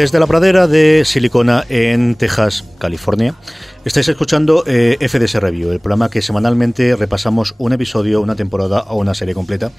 Desde la pradera de Silicona en Texas, California, estáis escuchando eh, FDS Review, el programa que semanalmente repasamos un episodio, una temporada o una serie completa.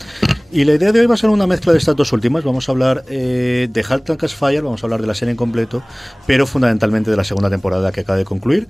Y la idea de hoy va a ser una mezcla de estas dos últimas. Vamos a hablar eh, de Halt and Cast Fire, vamos a hablar de la serie en completo, pero fundamentalmente de la segunda temporada que acaba de concluir.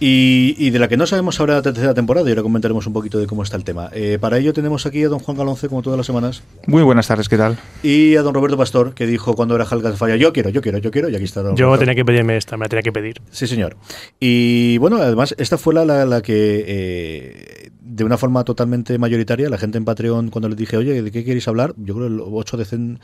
Y, y de la que no sabemos ahora la tercera temporada, y ahora comentaremos un poquito de cómo está el tema. Eh, para ello tenemos aquí a don Juan Galonce, como todas las semanas, Muy buenas tardes, ¿qué tal? y a don Roberto Pastor, que dijo cuando era Halt Fire, yo quiero, yo quiero, yo quiero, y aquí está don Yo Roberto. tenía que pedirme esta, me la tenía que pedir. Sí, señor. Y bueno, además, esta fue la, la, la que, eh, de una forma totalmente mayoritaria, la gente en Patreon, cuando les dije, oye, ¿de qué queréis hablar? Yo creo que el 8 de cen-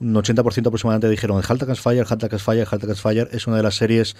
un 80% aproximadamente dijeron, Halt Cast Fire, Halt Cast Fire, Halt Cast Fire. Es una de las series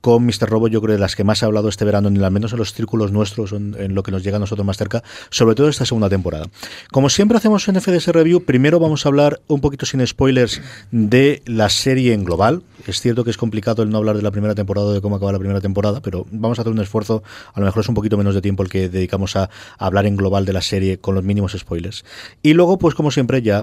con Mr. Robo, yo creo de las que más ha hablado este verano, en, al menos en los círculos nuestros, en, lo que nos llega a nosotros más cerca, sobre todo esta segunda temporada. Como siempre hacemos en FDS Review, primero vamos a hablar un poquito sin spoilers de la serie en global. Es cierto que es complicado el no hablar de la primera temporada de cómo acaba la primera temporada, pero vamos a hacer un esfuerzo, a lo mejor es un poquito menos de tiempo el que dedicamos a, hablar en global de la serie con los mínimos spoilers. Y luego, pues como siempre, ya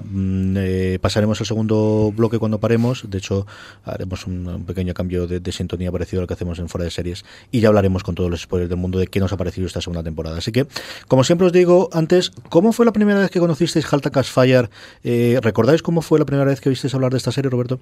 mm, eh, pasaremos al segundo bloque cuando paremos. De hecho, haremos un, un pequeño cambio de, de sintonía parecido al que hacemos en Fuera de Series y ya hablaremos con todos los spoilers del mundo de qué nos ha parecido esta segunda temporada. Así que, como siempre os digo antes, ¿cómo fue la primera vez que conocisteis Halt and Cast Fire? Eh, ¿Recordáis cómo fue la primera vez que oísteis hablar de esta serie, Roberto?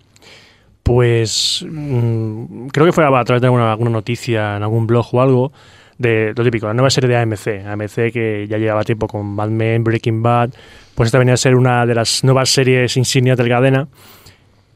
Pues mm, creo que fue a través de alguna, alguna noticia en algún blog o algo de lo típico, la nueva serie de AMC. AMC que ya llevaba tiempo con Mad Men, Breaking Bad, pues esta venía a ser una de las nuevas series insignias del cadena.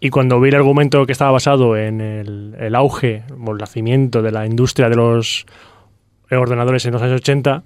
Y cuando vi el argumento que estaba basado en el, el auge o el nacimiento de la industria de los ordenadores en los años 80,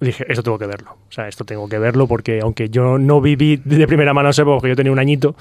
dije, esto tengo que verlo. O sea, esto tengo que verlo porque aunque yo no viví de primera mano esa porque yo tenía un añito,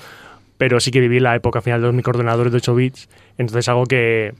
pero sí que viví la época final de los microordenadores de 8 bits. Entonces algo que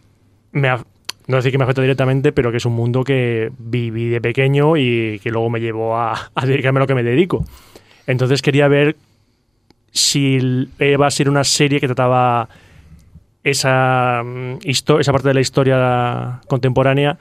me ha- no decir que me afecta directamente, pero que es un mundo que viví de pequeño y que luego me llevó a, a dedicarme a lo que me dedico. Entonces quería ver si l- iba a ser una serie que trataba esa, mm, esa parte de la historia contemporánea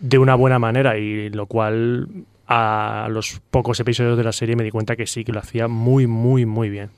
de una buena manera y lo cual a los pocos episodios de la serie me di cuenta que sí, que lo hacía muy, muy, muy bien.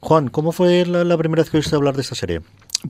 Juan, ¿cómo fue la, la primera vez que oíste hablar de esta serie?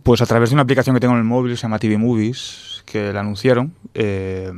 Pues a través de una aplicación que tengo en el móvil, se llama TV Movies, que la anunciaron. eh,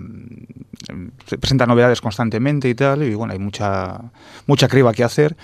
se presentan novedades constantemente y tal, y bueno, hay mucha, mucha criba que hacer.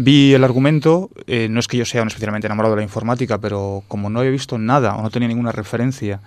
Vi el argumento, eh, no es que yo sea un especialmente enamorado de la informática, pero como no había visto nada o no tenía ninguna referencia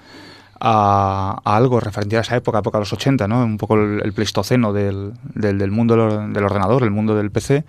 a, a algo referente a esa época, época de los 80, ¿no? un poco el, pleistoceno del, del, del mundo del ordenador, el mundo del PC,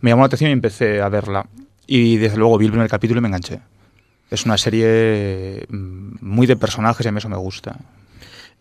me llamó la atención y empecé a verla. Y desde luego vi el primer capítulo y me enganché. Es una serie mm, muy de personajes y a mí eso me gusta.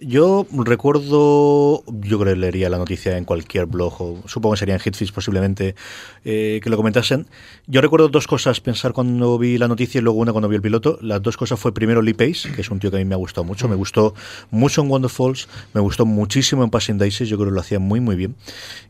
Yo recuerdo, yo creo que leería la noticia en cualquier blog, o supongo que sería en Hitfish posiblemente, eh, que lo comentasen. Yo recuerdo dos cosas pensar cuando vi la noticia y luego una cuando vi el piloto. Las dos cosas fue primero Lee Pace, que es un tío que a mí me ha gustado mucho. Me gustó mucho en Wonderfalls, me gustó muchísimo en Passing Daisies, yo creo que lo hacía muy, muy bien.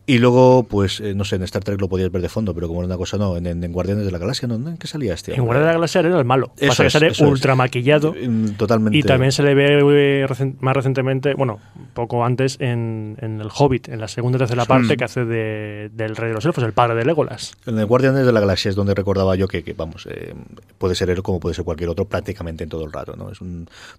Y luego, pues, eh, no sé, en Star Trek lo podías ver de fondo, pero como era una cosa, no, en, en- Guardianes de la Galaxia, ¿no? ¿En qué salía este? En Guardia de la Galaxia era el malo. Eso Pasa que es, sale eso es. ultra maquillado. Mm, Totalmente. Y también se le ve eh, más recientemente, bueno, poco antes, en, en El Hobbit, en la segunda y tercera parte, que hace de- del Rey de los Elfos, el padre de Legolas. En el Guardianes de la Galaxia es donde recordaba yo que, que, vamos, eh, puede ser él como puede ser cualquier otro prácticamente en todo el rato, ¿no? Es un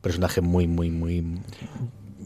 personaje muy, muy, muy...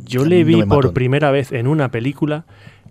Yo le vi por primera vez en una película,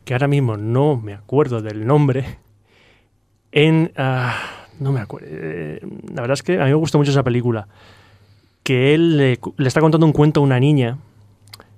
que ahora mismo no me acuerdo del nombre, en... ah, no me acuerdo. eh, la verdad es que a mí me gustó mucho esa película. que él le, le está contando un cuento a una niña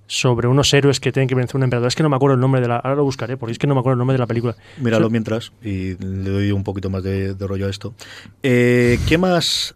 sobre unos héroes que tienen que vencer a un emperador. Es que no me acuerdo el nombre de la... Ahora lo buscaré, porque es que no me acuerdo el nombre de la película. Míralo mientras y le doy un poquito más de, de rollo a esto. Eh, ¿Qué más?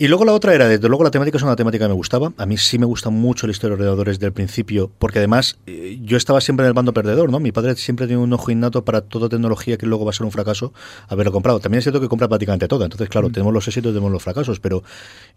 Y luego la otra era, desde luego la temática es una temática que me gustaba. A mí sí me gusta mucho la historia de ordenadores desde el principio, porque además eh, yo estaba siempre en el bando perdedor, ¿no? Mi padre siempre tiene un ojo innato para toda tecnología que luego va a ser un fracaso haberlo comprado. También es cierto que compra prácticamente toda. Entonces, claro, tenemos los éxitos, tenemos los fracasos, pero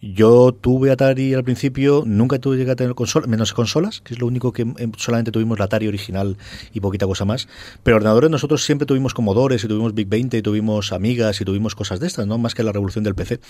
yo tuve Atari al principio, nunca tuve llegué a tener consolas, menos consolas, que es lo único que eh, solamente tuvimos la Atari original y poquita cosa más. Pero ordenadores nosotros siempre tuvimos Commodores y tuvimos Big 20 y tuvimos Amigas y tuvimos cosas de estas, ¿no? Más que la revolución del PC.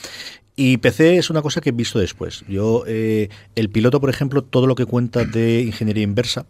Y PC es una cosa que he visto después. Yo, eh, el piloto, por ejemplo, todo lo que cuenta de ingeniería inversa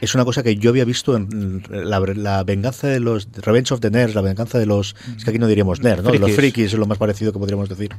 es una cosa que yo había visto en la, la venganza de los Revenge of the Nerds, la venganza de los es que aquí no diríamos nerd, ¿no? Los Frikis. frikis es lo más parecido que podríamos decir,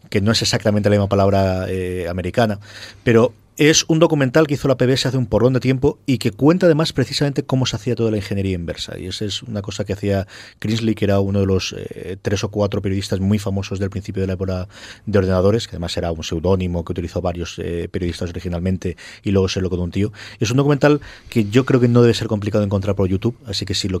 que no es exactamente la misma palabra eh, americana, pero es un documental que hizo la PBS hace un porrón de tiempo y que cuenta además precisamente cómo se hacía toda la ingeniería inversa. Y esa es una cosa que hacía Kingsley, que era uno de los eh, tres o cuatro periodistas muy famosos del principio de la época de ordenadores, que además era un seudónimo que utilizó varios eh, periodistas originalmente y luego se lo con un tío. Es un documental que yo creo que no debe ser complicado encontrar por YouTube, así que si lo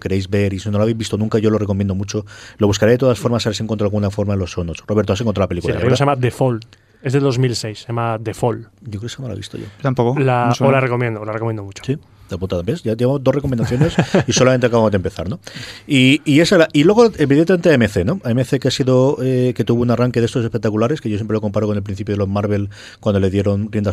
queréis ver y si no lo habéis visto nunca, yo lo recomiendo mucho. Lo buscaré de todas formas a ver si encuentro alguna forma en los sonos. Roberto, has encontrado la Sí, película. la ¿verdad? película se llama Fall. Es del 2006, se llama The Fall. Yo creo que esa no la he visto yo. Tampoco. La, suena. o la recomiendo, la recomiendo mucho. Sí, de puta ¿ves? Ya llevamos dos recomendaciones y solamente acabamos de empezar, ¿no? Y, y esa era- y luego, evidentemente, AMC, ¿no? AMC que ha sido, eh, que tuvo un arranque de estos espectaculares, que yo siempre lo comparo con el principio de los Marvel, cuando le dieron rienda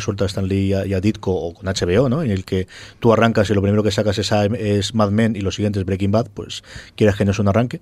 suelta a Stan Lee y a, y a Ditko, o con HBO, ¿no? En el que tú arrancas y lo primero que sacas es, es Mad Men y lo siguiente es Breaking Bad, pues quieras que no es un arranque.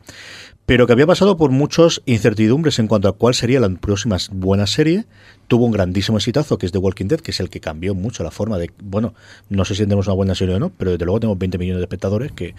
Pero que había pasado por muchas incertidumbres en cuanto a cuál sería la próxima buena serie. Tuvo un grandísimo exitazo, que es The Walking Dead, que es el que cambió mucho la forma de. Bueno, no sé si tenemos una buena serie o no, pero desde luego tenemos 20 millones de espectadores, que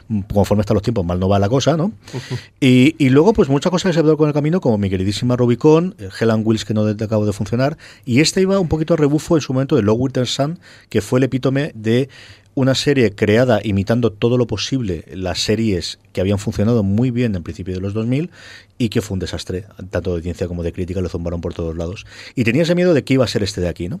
conforme están los tiempos, mal no va la cosa, ¿no? y, y luego, pues muchas cosas que se han dado con el camino, como mi queridísima Rubicon, eh, Helen Wills, que no de- acabó de funcionar. Y este iba un poquito a rebufo en su momento de Low Winter Sun, que fue el epítome de una serie creada imitando todo lo posible las series que habían funcionado muy bien en principio de los 2000 y que fue un desastre, tanto de audiencia como de crítica, lo zumbaron por todos lados. Y tenía ese miedo de que iba a ser este de aquí, ¿no?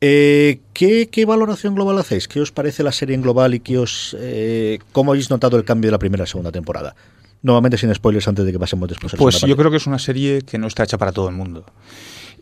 Eh, ¿qué, qué valoración global hacéis? ¿Qué os parece la serie en global y qué os, eh, cómo habéis notado el cambio de la primera a segunda temporada? Nuevamente sin spoilers antes de que pasemos después a la Pues yo parte. creo que es una serie que no está hecha para todo el mundo.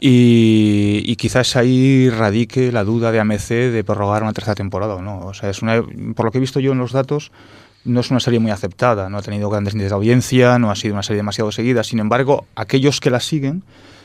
Y, y quizás ahí radique la duda de AMC de prorrogar una tercera temporada o no. O sea, es una, por lo que he visto yo en los datos, no es una serie muy aceptada, no ha tenido grandes índices de audiencia, no ha sido una serie demasiado seguida. Sin embargo, aquellos que la siguen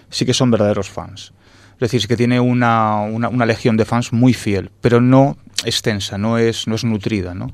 sí que son verdaderos fans. Es decir, sí que tiene una, una, una legión de fans muy fiel, pero no extensa, no es, no es nutrida, ¿no?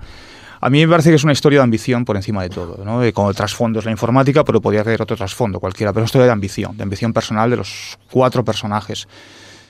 A mí me parece que es una historia de ambición por encima de todo, ¿no? De como trasfondo es la informática, pero podría haber otro trasfondo cualquiera, pero es una historia de ambición, de ambición personal de los cuatro personajes.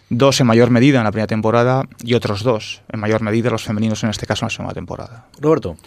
Dos en mayor medida en la primera temporada y otros dos en mayor medida los femeninos en este caso en la segunda temporada. Roberto,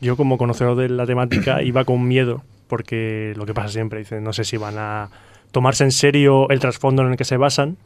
Yo como conocedor de la temática iba con miedo porque lo que pasa siempre, dice, no sé si van a tomarse en serio el trasfondo en el que se basan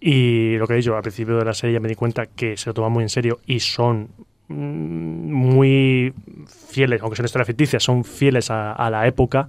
y lo que he dicho al principio de la serie ya me di cuenta que se lo toman muy en serio y son muy fieles, aunque son historias ficticias, son fieles a, a la época.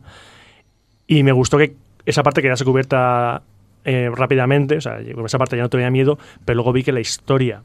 Y me gustó que esa parte quedase cubierta eh, rápidamente, o sea, con esa parte ya no tenía miedo, pero luego vi que la historia,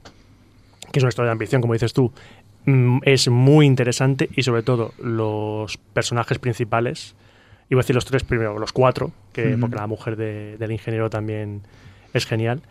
que es una historia de ambición, como dices tú, mm, es muy interesante y sobre todo los personajes principales, iba a decir los tres primero, los cuatro, que, porque la mujer de- del ingeniero también es genial,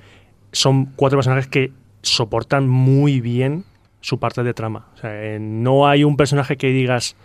son cuatro personajes que soportan muy bien su parte de trama. O sea, eh, no hay un personaje que digas,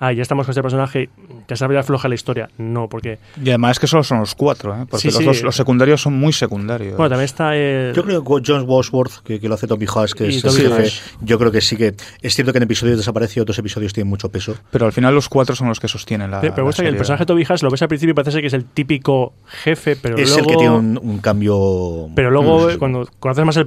ah, ya estamos con este personaje, ya sabe ya floja la historia. No, porque, Y además es que solo son los cuatro, ¿eh? porque Sí, los, sí. los- los secundarios son muy secundarios. bueno, también está el... Yo creo que John Bosworth, que, que lo hace Tommy Haas, que Y es el jefe, yo creo que sí que es cierto que en episodios desaparece y otros episodios tienen mucho peso. Pero al final los cuatro son los que sostienen la. Pero me la gusta que el personaje de Toby Haas lo ves al principio y parece ser que es el típico jefe, pero es luego... el que tiene un, un cambio. Pero luego, cuando conoces más el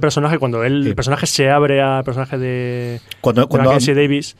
personaje, cuando él, Sí. el personaje se abre al personaje de, cuando, de cuando, Davis,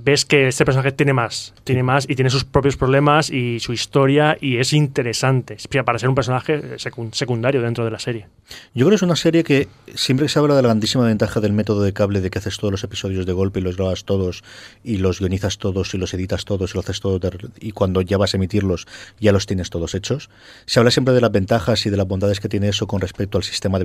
ves que este personaje tiene más, tiene más y tiene sus propios problemas y su historia y es interesante para ser un personaje secun- secundario dentro de la serie. Yo creo que es una serie que siempre se habla de la grandísima ventaja del método de cable, de que haces todos los episodios de golpe y los grabas todos y los guionizas todos y los editas todos y lo haces todo y cuando ya vas a emitirlos ya los tienes todos hechos. Se habla siempre de las ventajas y de las bondades que tiene eso con respecto al sistema de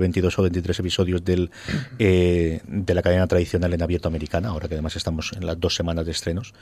22 o 23 episodios del, eh, de la cadena tradicional en abierto americana, ahora que además estamos en las dos semanas de estrenos.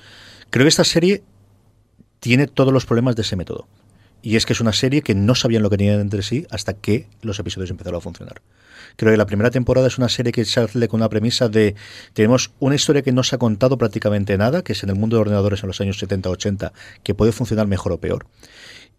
Creo que esta serie tiene todos los problemas de ese método. Y es que es una serie que no sabían lo que tenían entre sí hasta que los episodios empezaron a funcionar. Creo que la primera temporada es una serie que sale con una premisa de tenemos una historia que no se ha contado prácticamente nada, que es en el mundo de ordenadores en los años 70-80, que puede funcionar mejor o peor.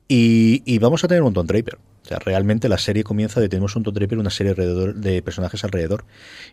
Y, vamos a tener un Don Draper. O sea, realmente la serie comienza de tenemos un Don Draper, una serie alrededor de personajes alrededor.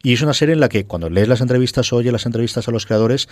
Y es una serie en la que cuando lees las entrevistas oyes las entrevistas a los creadores,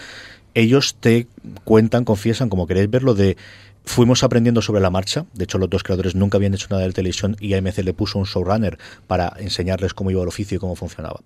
ellos te cuentan, confiesan, como queréis verlo, de fuimos aprendiendo sobre la marcha. De hecho, los dos creadores nunca habían hecho nada de televisión y AMC le puso un showrunner para enseñarles cómo iba el oficio y cómo funcionaba.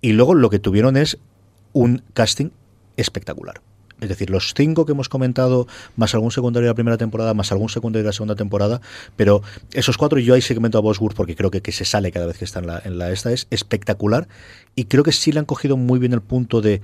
Y luego lo que tuvieron es un casting espectacular. Es decir, los cinco que hemos comentado, más algún secundario de la primera temporada, más algún secundario de la segunda temporada, pero esos cuatro, yo ahí segmento a Bosworth porque creo que, que se sale cada vez que está en la, en la esta, es espectacular y creo que sí le han cogido muy bien el punto de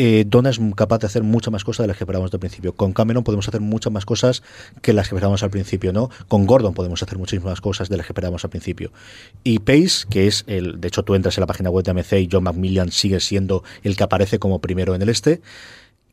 eh, Donna es capaz de hacer muchas más cosas de las que esperábamos al principio. Con Cameron podemos hacer muchas más cosas que las que esperábamos al principio, ¿no? Con Gordon podemos hacer muchísimas cosas de las que esperábamos al principio. Y Pace, que es el, de hecho tú entras en la página web de AMC y John McMillan sigue siendo el que aparece como primero en el este.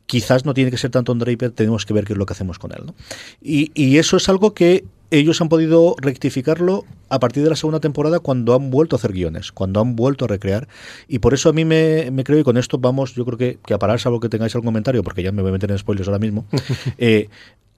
Quizás no tiene que ser tanto un Draper, tenemos que ver qué es lo que hacemos con él, ¿no? Y eso es algo que ellos han podido rectificarlo a partir de la segunda temporada cuando han vuelto a hacer guiones, cuando han vuelto a recrear. Y por eso a mí me, me creo, y con esto vamos, yo creo que, que a parar, salvo que tengáis algún comentario, porque ya me voy a meter en spoilers ahora mismo. eh,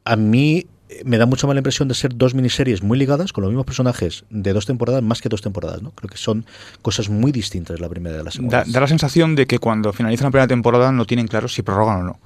a mí me da mucha mala impresión de ser dos miniseries muy ligadas con los mismos personajes de dos temporadas, más que dos temporadas, ¿no? Creo que son cosas muy distintas la primera de la segunda. Da, da la sensación de que cuando finalizan la primera temporada no tienen claro si prorrogan o no.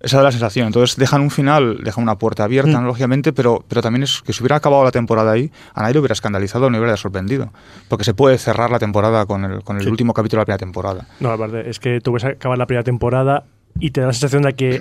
Esa da la sensación. Entonces dejan un final, dejan una puerta abierta, Mm. lógicamente, pero, pero también es que si hubiera acabado la temporada ahí, a nadie le hubiera escandalizado, no hubiera sorprendido. Porque se puede cerrar la temporada con el, con el Sí. último capítulo de la primera temporada. No, aparte, es que tú ves acabar la primera temporada y te da la sensación de que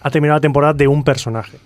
ha terminado la temporada de un personaje.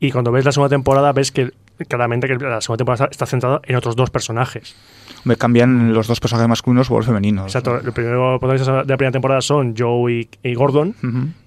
Y cuando ves la segunda temporada ves que claramente que la segunda temporada está centrada en otros dos personajes. Me cambian los dos personajes masculinos por los femeninos. Exacto, los primeros protagonistas de la primera temporada son Joe y, y Gordon.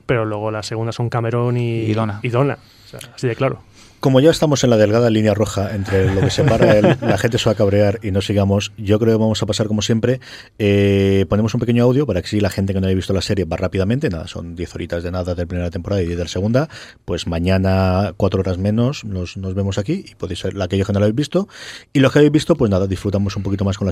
Pero luego la segunda son Cameron y, Y Donna. y Donna. O sea, así de claro. Como ya estamos en la delgada línea roja entre lo que separa el- la gente se va a cabrear y no sigamos, yo creo que vamos a pasar como siempre. Eh, ponemos un pequeño audio para que si la gente que no haya visto la serie va rápidamente, nada, son 10 horitas de nada de la primera temporada y 10 de la segunda, pues mañana 4 horas menos nos, nos vemos aquí y podéis ser aquellos que no lo habéis visto. Y los que habéis visto, pues nada, disfrutamos un poquito más con la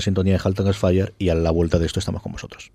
sintonía de Halt and Fire y a la vuelta de esto estamos con vosotros.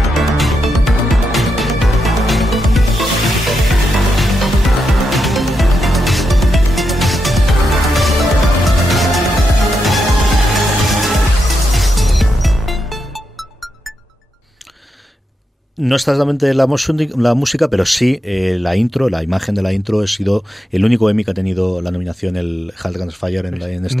No está exactamente la, música- la música, pero sí eh, la intro, la imagen de la intro ha sido el único Emmy que ha tenido la nominación, el Halt Guns Fire, en, la- en estos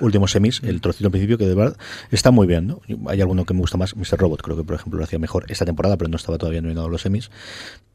últimos semis, el trocito al principio, que de verdad está muy bien. ¿no? Hay alguno que me gusta más, Mr. Robot, creo que por ejemplo lo hacía mejor esta temporada, pero no estaba todavía nominado a los semis.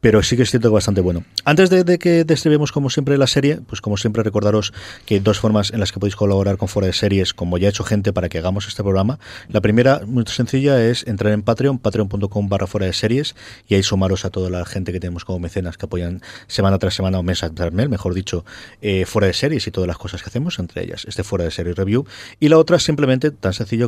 Pero sí que es cierto que bastante bueno. Antes de, de que describamos como siempre la serie, pues como siempre recordaros que hay dos formas en las que podéis colaborar con Fuera de Series, como ya he hecho gente para que hagamos este programa. La primera, muy sencilla, es entrar en Patreon, patreon.com barra fuera de series, y ahí sumaros a toda la gente que tenemos como mecenas que apoyan semana tras semana o mes tras mes, mejor dicho, eh, fuera de series y todas las cosas que hacemos, entre ellas este fuera de series review. Y la otra, simplemente tan sencillo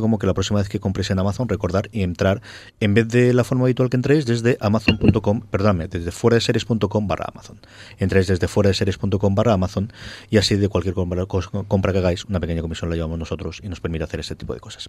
como que la próxima vez que compréis en Amazon, recordar y entrar, en vez de la forma habitual que entréis, desde amazon.com, perdóname, desde fuera de series.com barra Amazon. Entréis desde fuera de series.com barra Amazon y así de cualquier compra que hagáis, una pequeña comisión la llevamos nosotros y nos permite hacer este tipo de cosas.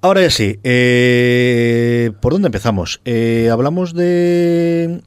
Ahora ya sí, eh, ¿por dónde empezamos? Eh, hablamos de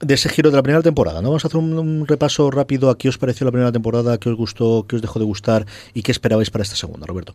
de ese giro de la primera temporada, ¿no? Vamos a hacer un, repaso rápido a qué os pareció la primera temporada, qué os gustó, qué os dejó de gustar y qué esperabais para esta segunda, Roberto.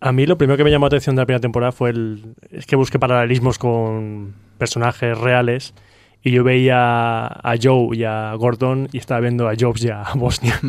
A mí lo primero que me llamó la atención de la primera temporada fue el. Es que busqué paralelismos con, personajes reales y yo veía a Joe y a Gordon y estaba viendo a Jobs y a Bosniak.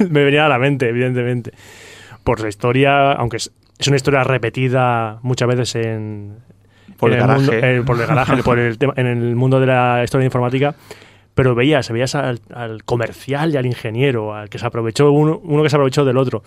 Me venía a la mente, evidentemente. Por la historia, aunque es, es una historia repetida muchas veces en, Por el en mundo- por el garaje, por el tema- en el mundo de la historia informática. Pero veías, veías al, al comercial y al ingeniero, al que se aprovechó uno, uno que se aprovechó del otro.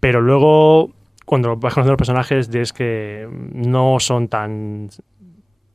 Pero luego, cuando vas conociendo los personajes, ves que no son tan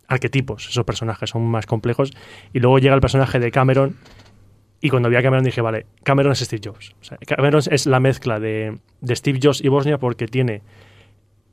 arquetipos esos personajes, son más complejos. Y luego llega el personaje de Cameron. Y cuando vi a Cameron dije, vale, Cameron es Steve Jobs. Cameron es la mezcla de, de Steve Jobs y Bosnia porque tiene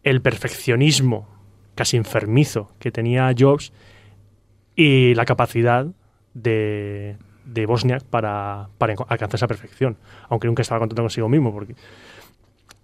el perfeccionismo casi enfermizo que tenía Jobs y la capacidad de, de Bosniak para, para alcanzar esa perfección, aunque nunca estaba contento consigo mismo. Porque...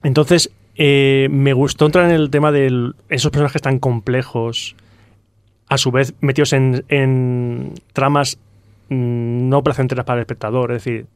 Entonces, eh, me gustó entrar en el tema de esos personajes tan complejos, a su vez metidos en, en tramas no placenteras para el espectador. Es decir,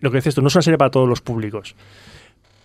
lo que dices tú, no es una serie para todos los públicos.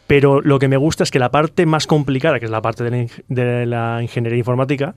Pero lo que me gusta es que la parte más complicada, que es la parte de la, de la ingeniería informática,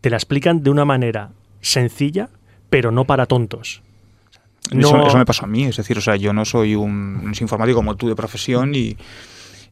te la explican de una manera sencilla, pero no para tontos. Eso, me pasó a mí, es decir, o sea, yo no soy un, un informático como tú de profesión y,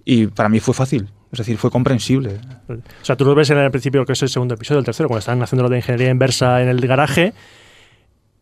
y para mí fue fácil, es decir, fue comprensible. O sea, tú lo ves en el principio, que es el segundo episodio, el tercero, cuando están haciendo lo de ingeniería inversa en el garaje,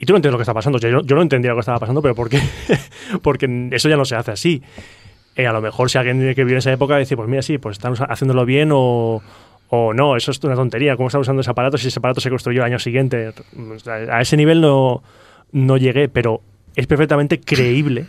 y tú no entiendes lo que está pasando. Yo, yo no entendía lo que estaba pasando, pero ¿por qué? Porque eso ya no se hace así. Eh, a lo mejor si alguien que vive en esa época dice, pues mira, sí, pues están haciéndolo bien o, o no, eso es una tontería. ¿Cómo están usando ese aparato si ese aparato se construyó el año siguiente? A ese nivel no, no llegué, pero es perfectamente creíble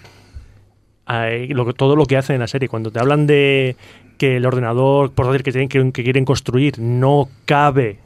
eh, lo todo lo que hacen en la serie. Cuando te hablan de que el ordenador, por decir que, tienen, que quieren construir, no cabe,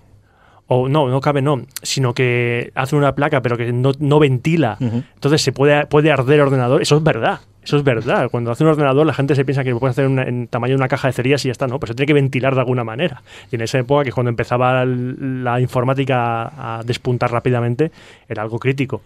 o no, no cabe, no, sino que hace una placa pero que no, no ventila, entonces se puede, puede arder el ordenador. Eso es verdad. Eso es verdad. Cuando hace un ordenador, la gente se piensa que lo puede hacer una- en tamaño de una caja de cerillas y ya está. No, pues se tiene que ventilar de alguna manera. Y en esa época, que es cuando empezaba la informática a despuntar rápidamente, era algo crítico.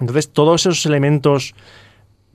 Entonces, todos esos elementos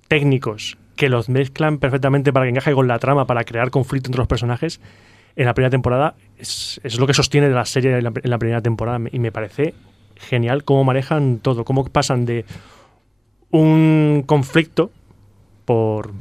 técnicos que los mezclan perfectamente para que encaje con la trama, para crear conflicto entre los personajes, en la primera temporada es, es lo que sostiene la serie en la, en la primera temporada. Y me parece genial cómo manejan todo, cómo pasan de un conflicto por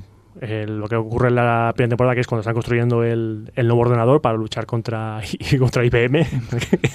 eh, lo que ocurre en la primera temporada, que es cuando están construyendo el, el nuevo ordenador para luchar contra, contra IBM.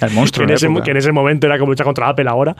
El monstruo que, en de ese, que en ese momento era como luchar contra Apple ahora.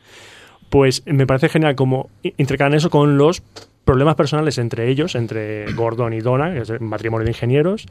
pues me parece genial como intercalan eso con los problemas personales entre ellos, entre Gordon y Donna, que es el matrimonio de ingenieros,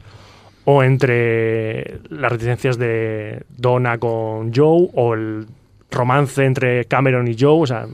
o entre las reticencias de Donna con Joe, o el romance entre Cameron y Joe, o sea,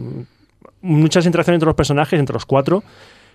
muchas interacciones entre los personajes, entre los cuatro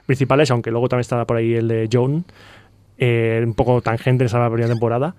principales, aunque luego también estaba por ahí el de John, eh, un poco tangente en esa primera temporada,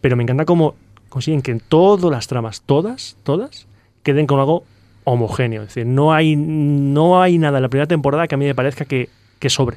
pero me encanta cómo consiguen que en todas las tramas, todas, todas, queden con algo homogéneo. Es decir, no hay, no hay nada en la primera temporada que a mí me parezca que, que sobre.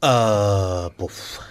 Ah, puf.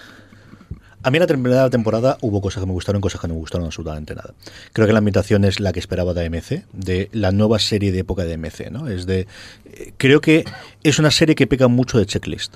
A mí en la primera temporada hubo cosas que me gustaron y cosas que no me gustaron absolutamente nada. Creo que la ambientación es la que esperaba de AMC, de la nueva serie de época de AMC, ¿no? Es de eh, creo que es una serie que peca mucho de checklist.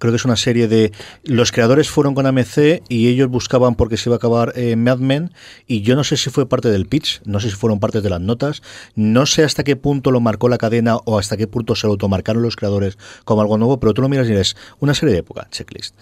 Creo que es una serie de los creadores fueron con AMC y ellos buscaban porque se iba a acabar eh, Mad Men y yo no sé si fue parte del pitch, no sé si fueron parte de las notas, no sé hasta qué punto lo marcó la cadena o hasta qué punto se lo automarcaron los creadores como algo nuevo, pero tú lo miras y eres una serie de época, checklist,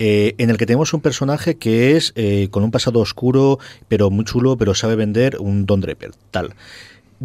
eh, en el que tenemos un personaje que es eh, con un pasado oscuro, pero muy chulo, pero sabe vender un Don Draper, tal.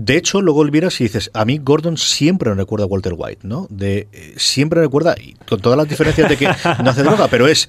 De hecho, luego olvidas y dices, a mí Gordon siempre me recuerda a Walter White, ¿no? De, eh, siempre me recuerda, y con todas las diferencias de que no hace droga, pero es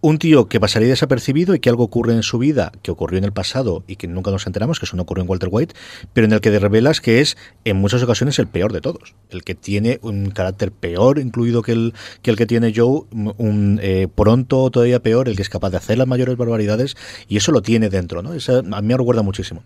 un tío que pasaría desapercibido y que algo ocurre en su vida, que ocurrió en el pasado y que nunca nos enteramos, que eso no ocurrió en Walter White, pero en el que revelas que es en muchas ocasiones el peor de todos, el que tiene un carácter peor incluido que el que, el que tiene Joe, un eh, pronto todavía peor, el que es capaz de hacer las mayores barbaridades y eso lo tiene dentro, ¿no? Esa, a mí me recuerda muchísimo.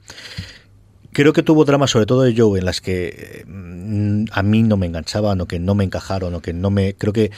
Creo que tuvo dramas, sobre todo de Joe, en las que mm, a mí no me enganchaban o que no me encajaron o que no me... Creo que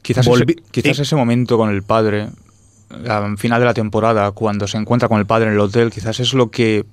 Quizás, ese, quizás eh. ese momento con el padre, al final de la temporada, cuando se encuentra con el padre en el hotel, quizás es lo que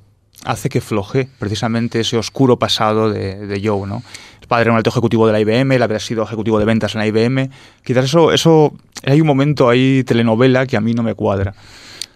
hace que floje precisamente ese oscuro pasado de, de Joe, ¿no? El padre era un alto ejecutivo de la IBM, él había sido ejecutivo de ventas en la IBM. Quizás eso, eso hay un momento ahí telenovela que a mí no me cuadra.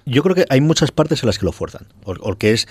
Yo creo que hay muchas partes en las que lo fuerzan, o, o que es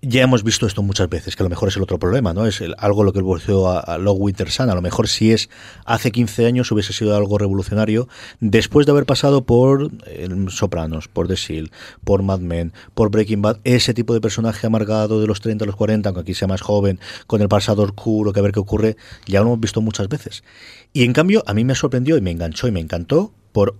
ya hemos visto esto muchas veces, que a lo mejor es el otro problema, ¿no? Es el- algo lo que evolucionó a, a Log Winter Sun. A lo mejor si es hace 15 años hubiese sido algo revolucionario, después de haber pasado por eh, Sopranos, por The Seal, por Mad Men, por Breaking Bad, ese tipo de personaje amargado de los 30 a los 40, aunque aquí sea más joven, con el pasado oscuro, que a ver qué ocurre, ya lo hemos visto muchas veces. Y en cambio, a mí me sorprendió y me enganchó y me encantó por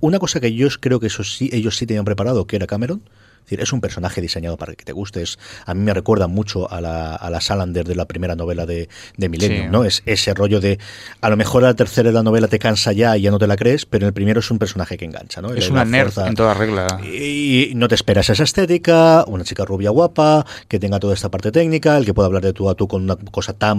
una cosa que yo creo que eso sí, ellos sí tenían preparado, que era Cameron. Es decir, es un personaje diseñado para que te guste. Es- a mí me recuerda mucho a la, a la Salander de la primera novela de, de Millennium, Sí. ¿no? Es ese rollo de, a lo mejor la tercera de la novela te cansa ya y ya no te la crees, pero en el primero es un personaje que engancha, ¿no? Es una nerd en toda regla. y no te esperas esa estética, una chica rubia guapa, que tenga toda esta parte técnica, el que pueda hablar de tú a tú con una cosa tan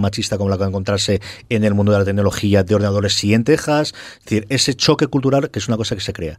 machista como la que va a encontrarse en el mundo de la tecnología de ordenadores y en Texas. Es decir, ese choque cultural que es una cosa que se crea.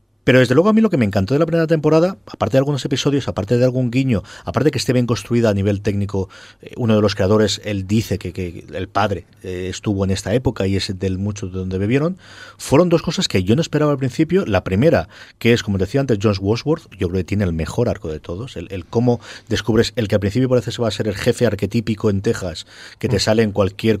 Pero desde luego a mí lo que me encantó de la primera temporada, aparte de algunos episodios, aparte de algún guiño, aparte de que esté bien construida a nivel técnico, eh, uno de los creadores, él dice que, que el padre eh, estuvo en esta época y es del mucho de donde bebieron, fueron dos cosas que yo no esperaba al principio. La primera, que es, como decía antes, Josh Wadsworth, yo creo que tiene el mejor arco de todos, el, el cómo descubres, el que al principio parece que va a ser el jefe arquetípico en Texas, que te sale en cualquier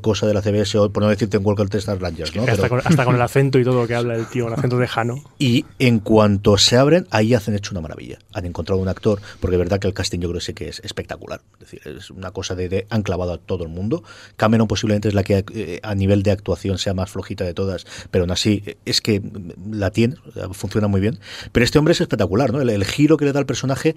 cosa de la CBS, o por no decirte en cualquier Texas Rangers, ¿no? hasta, Pero- con, hasta con el acento y todo lo que habla el tío, el acento tejano. y en cuanto se abren, ahí hacen hecho una maravilla. Han encontrado un actor, porque es verdad que el casting yo creo que sí que es espectacular. Es decir, es una cosa de, de- han clavado a todo el mundo. Cameron posiblemente es la que eh, a nivel de actuación sea más flojita de todas, pero aún así eh, es que mm, la tiene, funciona muy bien. Pero este hombre es espectacular, ¿no? El, el giro que le da al personaje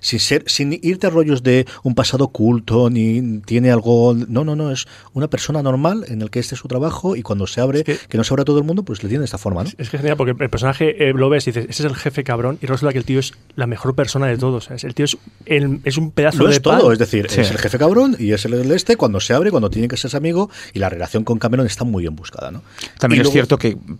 sin ser, sin irte a rollos de un pasado oculto, ni tiene algo. No, no, no, es una persona normal en el que este es su trabajo y cuando se abre, Es que, que- no se abre a todo el mundo, pues le tiene de esta forma, ¿no? Es que es genial porque el personaje eh, lo ves y dices, es el jefe cabrón, y resulta que el tío es la mejor persona de todos. ¿sabes? El tío es, el- es un pedazo Lo de es pan. todo, es decir, Sí. es el jefe cabrón y es el, el este cuando se abre, cuando tiene que ser amigo y la relación con Cameron está muy bien buscada, ¿no? También Y es luego- cierto que,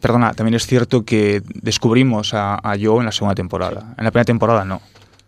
perdona, también es cierto que descubrimos a, a Joe en la segunda temporada. En la primera temporada no.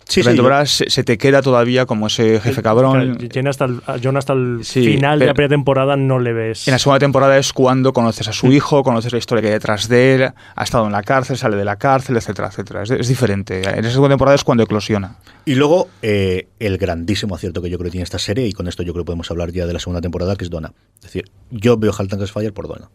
Sí, en la sí, se, se te queda todavía como ese jefe cabrón. Claro, John hasta el, John hasta el Sí, final de la primera temporada no le ves. En la segunda temporada es cuando conoces a Mm. su hijo, conoces la historia que hay detrás de él, ha estado en la cárcel, sale de la cárcel, etcétera, etcétera. Es, es diferente. En esa segunda temporada es cuando eclosiona. Y luego eh, el grandísimo acierto que yo creo que tiene esta serie, y con esto yo creo que podemos hablar ya de la segunda temporada, que es Donna. Es decir, yo veo Halt and Fire por Donna.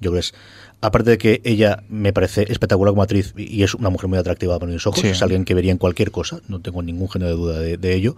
Yo creo que es, aparte de que ella me parece espectacular como actriz y es una mujer muy atractiva para mis ojos, Sí. es alguien que vería en cualquier cosa, no tengo ningún género de duda de, de ello.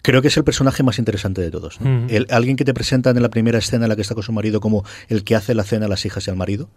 Creo que es el personaje más interesante de todos. ¿no? Mm. El- alguien que te presentan en la primera escena en la que está con su marido como el que hace la cena a las hijas y al marido,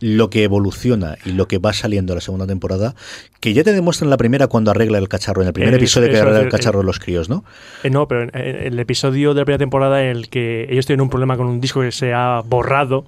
lo que evoluciona y lo que va saliendo en la segunda temporada, que ya te demuestra en la primera cuando arregla el cacharro, en el primer Eh, episodio que eso, arregla el eh, cacharro de los críos, ¿no? Eh, no, pero en, en el episodio de la primera temporada en el que ellos tienen un problema con un disco que se ha borrado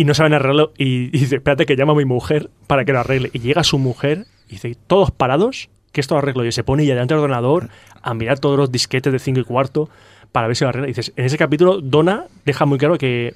y no saben arreglarlo y, dice, espérate que llamo a mi mujer para que lo arregle. Y llega su mujer y dice, todos parados, que esto lo arreglo. Y se pone ella delante del ordenador a mirar todos los disquetes de 5 y cuarto para ver si lo arregla. Y dices, en ese capítulo, Donna deja muy claro que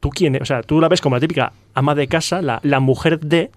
tú quién o sea, tú la ves como la típica ama de casa, la, la mujer de...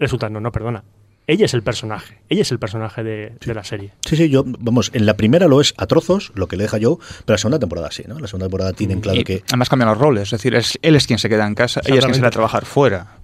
Resulta, no, no, perdona. Ella es el personaje, ella es el personaje de, de la serie. Sí, sí, yo, vamos, en la primera lo es a trozos, lo que le deja yo, pero la segunda temporada sí, ¿no? La segunda temporada tienen claro Y que... además cambian los roles. Es decir, es- él es quien se queda en casa, ella es quien se va a trabajar fuera.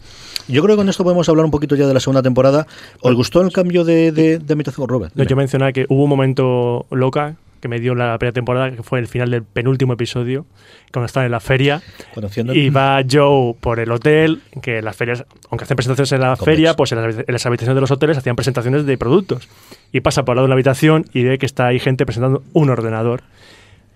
Yo creo que con esto podemos hablar un poquito ya de la segunda temporada. ¿Os gustó el cambio de, de, de ambientación Robert? No, yo mencionaba que hubo un momento loca que me dio la primera temporada, que fue el final del penúltimo episodio, cuando están en la feria. Conociendo Y va Joe por el hotel, que en las ferias, aunque hacen presentaciones en la Complex. feria, pues en las, en las habitaciones de los hoteles hacían presentaciones de productos. Y pasa por al lado de una habitación y ve que está ahí gente presentando un ordenador.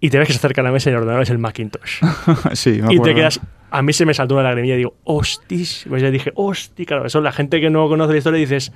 Y te ves que se acerca a la mesa y el ordenador es el Macintosh. sí, me y te quedas. A mí se me saltó una lagrimilla y digo, hostis. Pues yo dije, hosti, claro, eso la gente que no conoce la historia dices,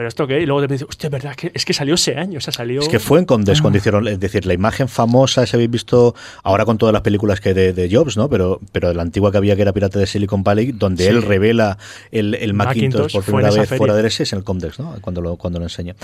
¿pero esto qué? Y luego te dices, hostia, es verdad, que, es que salió ese año, o sea, salió. Es que fue en Condes cuando hicieron, es decir, la imagen famosa, si habéis visto ahora con todas las películas que de, de Jobs, ¿no? Pero, pero la antigua que había que era Pirata de Silicon Valley, donde Sí. él revela el, el Macintosh Macintosh por primera vez feria. fuera del S es en el Comdex, ¿no? Cuando lo, cuando lo enseña.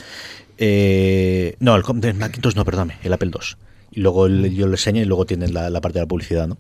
Eh, no, el Comdex, Macintosh no, perdóname, el Apple II. Y luego el- yo lo enseño y luego tienen la, la parte de la publicidad, ¿no?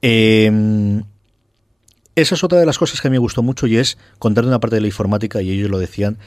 Eh, esa es otra de las cosas que a mí me gustó mucho y es contar una parte de la informática, y ellos lo decían,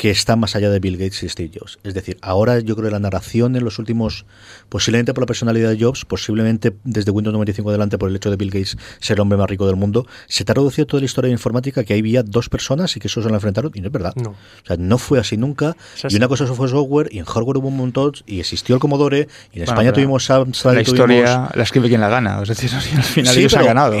que está más allá de Bill Gates y Steve Jobs. Es decir, ahora yo creo que la narración en los últimos, posiblemente por la personalidad de Jobs, posiblemente desde Windows 95 adelante por el hecho de Bill Gates ser el hombre más rico del mundo, se te ha reducido toda la historia de informática que había dos personas y que eso se lo enfrentaron y no es verdad. No. O sea, no fue así nunca. Es Y una cosa fue software y en hardware hubo un montón y existió el Commodore y en España tuvimos Amstrad La tuvimos- historia la escribe quien la gana. Es decir, al final Sí, ellos han ganado.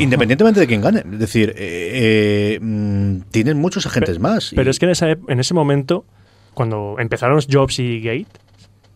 Independientemente de quién gane. Es decir, eh, eh, mm, tienen muchos agentes más. Pero y- es que en, esa en ese momento, cuando empezaron Jobs y Gate,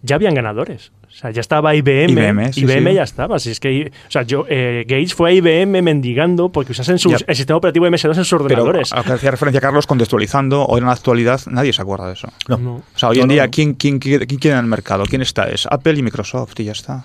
ya habían ganadores. O sea, ya estaba IBM. IBM, sí, IBM sí. ya estaba. Si es que, o sea, yo, eh, Gates fue a IBM mendigando porque usasen sus, el sistema operativo MS2 en sus Pero ordenadores. a lo que hacía referencia Carlos, contextualizando, hoy en la actualidad nadie se acuerda de eso. No. No. O sea, hoy No, en no, día, no. ¿quién, quién, quién, quién queda en el mercado? ¿Quién está? Es Apple y Microsoft y ya está.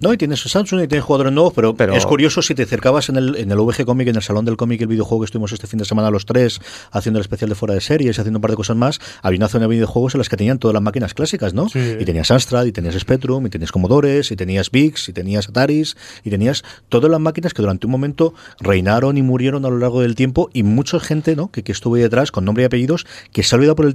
No, y tienes Samsung y tienes jugadores nuevos, pero, Pero- es curioso si te acercabas en el, en el VG Comic, en el Salón del Cómic, el videojuego que estuvimos este fin de semana los tres, haciendo el especial de fuera de series y haciendo un par de cosas más, había una zona de videojuegos en las que tenían todas las máquinas clásicas, ¿no? Sí. Y tenías Amstrad, y tenías Spectrum, y tenías Commodores, y tenías VIX, y tenías Ataris, y tenías todas las máquinas que durante un momento reinaron y murieron a lo largo del tiempo, y mucha gente, ¿no? Que, que estuvo ahí detrás, con nombre y apellidos, que se ha olvidado por el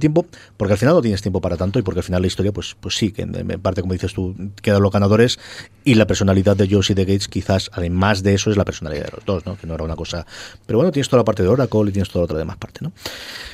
tiempo, porque al final no tienes tiempo para tanto, y porque al final la historia, pues, pues sí, que en, en parte, como dices tú, quedan los ganadores, y la personalidad de y de Gates, quizás, además de eso, es la personalidad de los dos, ¿no? Que no era una cosa. Pero bueno, tienes toda la parte de Oracle y tienes toda la otra demás parte, ¿no?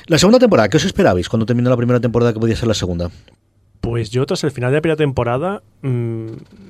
La segunda temporada, ¿qué os esperabais cuando terminó la primera temporada que podía ser la segunda? Pues yo tras el final de la primera temporada mm,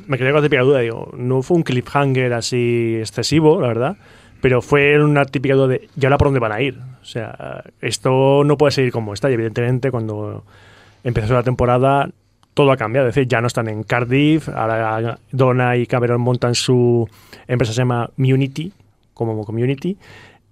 me quedé con la típica duda. Digo, no fue un cliffhanger así excesivo, la verdad, pero fue una típica duda de, ¿y ahora por dónde van a ir? O sea, esto no puede seguir como está. Y evidentemente cuando empezó la temporada todo ha cambiado. Es decir, ya no están en Cardiff, ahora Donna y Cameron montan su empresa, se llama Munity, como Community.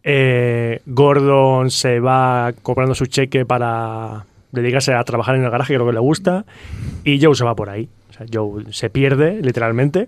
Eh, Gordon se va comprando su cheque para dedicarse a trabajar en el garaje, que creo que le gusta, y Joe se va por ahí. Joe se pierde, literalmente,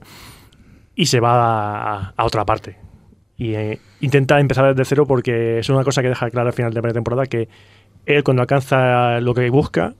y se va a, a otra parte. Y eh, intenta empezar desde cero porque es una cosa que deja clara al final de la primera temporada que él cuando alcanza lo que busca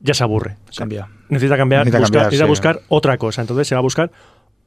ya se aburre. O sea, Cambia. necesita cambiar, Necesita buscar- cambiar, necesita sí. buscar otra cosa. Entonces se va a buscar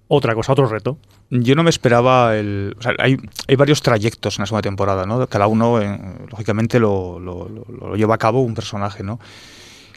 otra cosa, otro reto. Yo no me esperaba el. O sea, hay, hay varios trayectos en la segunda temporada, ¿no? Cada uno, eh, lógicamente, lo, lo- lo- lo lleva a cabo un personaje, ¿no?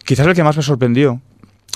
Quizás el que más me sorprendió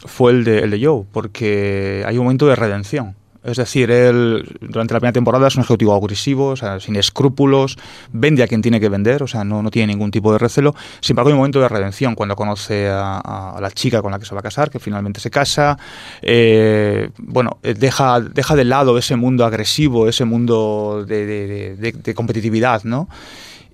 fue el de, el de Joe, porque hay un momento de redención. Es decir, él durante la primera temporada es un ejecutivo agresivo, o sea, sin escrúpulos, vende a quien tiene que vender, o sea, no, no tiene ningún tipo de recelo. Sin embargo, hay un momento de redención cuando conoce a, la chica con la que se va a casar, que finalmente se casa. eh, bueno, deja, deja de lado ese mundo agresivo, ese mundo de- de- de competitividad, ¿no?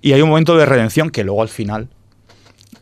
Y hay un momento de redención que luego al final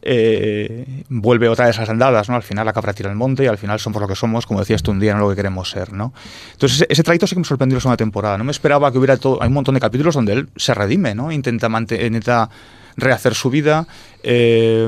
eh, vuelve otra a las andadas, ¿no? Al final la cabra tira el monte y al final somos lo que somos, como decías tú un día, no lo que queremos ser, ¿no? Entonces ese, trayecto sí que me sorprendió la segunda temporada. No me esperaba que hubiera todo... Hay un montón de capítulos donde él se redime, ¿no? Intenta, intenta rehacer su vida eh,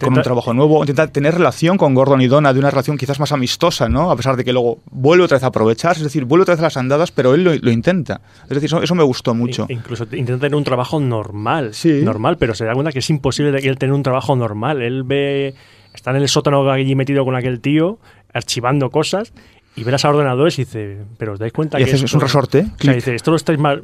con un trabajo nuevo, intenta tener relación con Gordon y Donna, de una relación quizás más amistosa, ¿no? A pesar de que luego vuelve otra vez a aprovechar, es decir, vuelve otra vez a las andadas, pero él lo, lo intenta. Es decir, eso, eso me gustó mucho. In- Incluso te- intenta tener un trabajo normal, Sí. normal, pero se da cuenta que es imposible de que él tener un trabajo normal. Él ve, está en el sótano allí metido con aquel tío, archivando cosas, y ve las ordenadores y dice, pero os dais cuenta Y que haces- esto- es un resorte, O sea, dice, esto no estáis mal,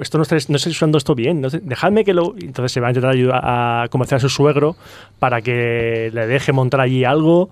esto no estáis, no estáis usando esto bien, no dejadme que lo... Entonces se va a intentar ayudar a convencer a su suegro para que le deje montar allí algo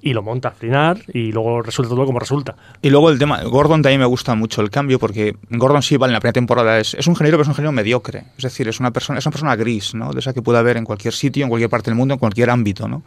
y lo monta al final y luego resulta todo como resulta. Y luego el tema, Gordon también me gusta mucho el cambio porque Gordon sí, vale, en la primera temporada es, es un género, pero es un género mediocre. Es decir, es una persona, es una persona gris, ¿no? De esa que puede haber en cualquier sitio, en cualquier parte del mundo, en cualquier ámbito, ¿no?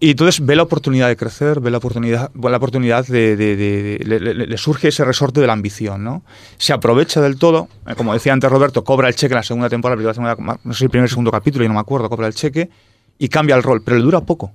Y entonces ve la oportunidad de crecer, ve la oportunidad, ve la oportunidad de, de- de- de- le, surge ese resorte de la ambición, ¿no? Se aprovecha del todo, eh, como decía antes Roberto, cobra el cheque en la segunda temporada, la segunda- no sé el primer segundo capítulo, yo no me acuerdo, cobra el cheque y cambia el rol, pero le dura poco.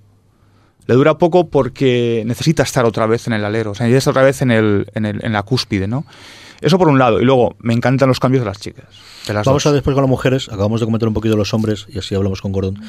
Le dura poco porque necesita estar otra vez en el alero, o sea, necesita estar otra vez en, el, en, el- en la cúspide, ¿no? Eso por un lado. Y luego, me encantan los cambios de las chicas. de las Vamos dos. a después con las mujeres. Acabamos de comentar un poquito de los hombres y así hablamos con Gordon.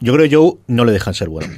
Yo creo que Joe no le dejan ser bueno.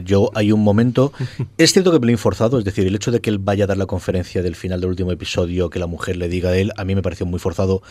Joe, hay un momento. Es cierto que pelín forzado, es decir, el hecho de que él vaya a dar la conferencia del final del último episodio, que la mujer le diga a él, a mí me pareció muy forzado.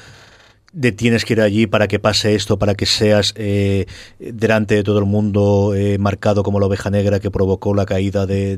De tienes que ir allí para que pase esto, para que seas eh, delante de todo el mundo eh, marcado como la oveja negra que provocó la caída de,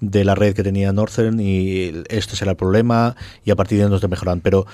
de- la red que tenía Northern y esto será el problema y a partir de nos te mejoran. Pero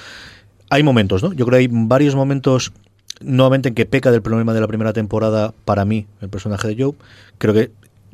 hay momentos, ¿no? Yo creo que hay varios momentos nuevamente en que peca del problema de la primera temporada para mí, el personaje de Joe. Creo que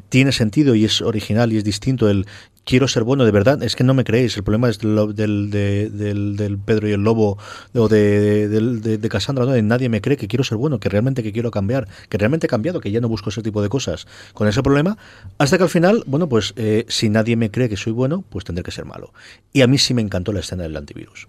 tiene sentido y es original y es distinto el quiero ser bueno de verdad es que no me creéis el problema es del, de- del, del Pedro y el Lobo o de, del- de, de Cassandra ¿no? Nadie me cree que quiero ser bueno que realmente que quiero cambiar que realmente he cambiado que ya no busco ese tipo de cosas con ese problema hasta que al final bueno pues eh, si nadie me cree que soy bueno pues tendré que ser malo y a mí sí me encantó la escena del antivirus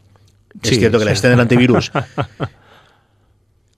es cierto que la escena del antivirus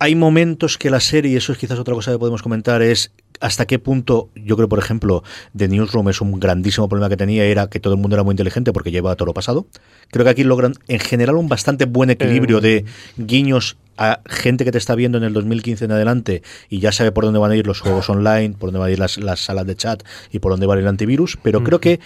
hay momentos que la serie, y eso es quizás otra cosa que podemos comentar, es hasta qué punto, yo creo, por ejemplo, The Newsroom es un grandísimo problema que tenía, era que todo el mundo era muy inteligente porque lleva todo lo pasado. Creo que aquí logran, en general, un bastante buen equilibrio Eh, de guiños a gente que te está viendo en el 2015 en adelante y ya sabe por dónde van a ir los juegos online, por dónde van a ir las, las salas de chat y por dónde va a ir el antivirus, pero creo que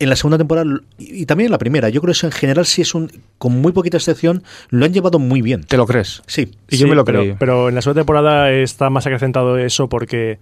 en la segunda temporada y y también en la primera, yo creo que eso en general sí es un, con muy poquita excepción, lo han llevado muy bien. ¿Te lo crees? Sí, Y yo me lo pero, creí. pero en la segunda temporada está más acrecentado eso porque.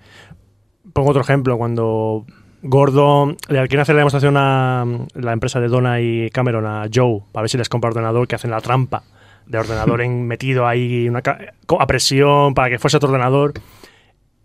Pongo otro ejemplo. Cuando Gordon le quieren hacer la demostración a la empresa de Donna y Cameron a Joe para ver si les compra ordenador, que hacen la trampa de ordenador en- metido ahí una a presión para que fuese otro ordenador.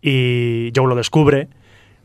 Y Joe lo descubre.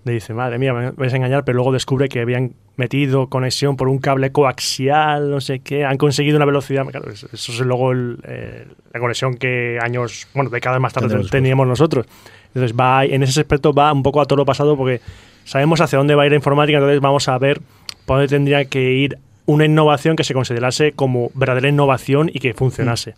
Le dice, madre mía, me vais a engañar, pero luego descubre que habían metido conexión por un cable coaxial, no sé qué, han conseguido una velocidad. Claro, eso es luego el- eh, la conexión que años, bueno, décadas más tarde Tendremos teníamos nosotros. Entonces, va, en ese aspecto va un poco a todo lo pasado porque sabemos hacia dónde va a ir la informática, entonces vamos a ver por dónde tendría que ir una innovación que se considerase como verdadera innovación y que funcionase.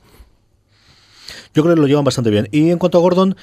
Yo creo que lo llevan bastante bien. Y en cuanto a Gordon,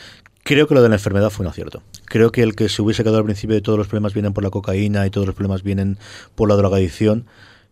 creo que lo de la enfermedad fue un acierto. Creo que el que se hubiese quedado al principio de todos los problemas vienen por la cocaína y todos los problemas vienen por la drogadicción,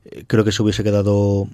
eh, creo que se hubiese quedado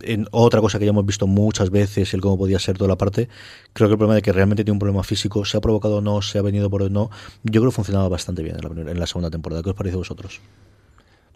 en otra cosa que ya hemos visto muchas veces, el cómo podía ser toda la parte. Creo que el problema de que realmente tiene un problema físico, se ha provocado o no, se ha venido por o no, yo creo que funcionaba bastante bien en la, en la segunda temporada. ¿Qué os parece a vosotros?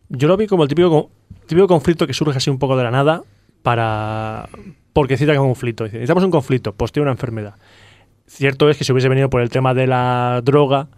Yo lo vi como el típico, con- típico conflicto que surge así un poco de la nada para... Porque cita que conflicto. Dice, necesitamos un conflicto, pues tiene una enfermedad. Cierto es que si hubiese venido por el tema de la droga,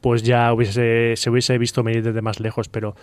pues ya hubiese, se hubiese visto venir desde más lejos, pero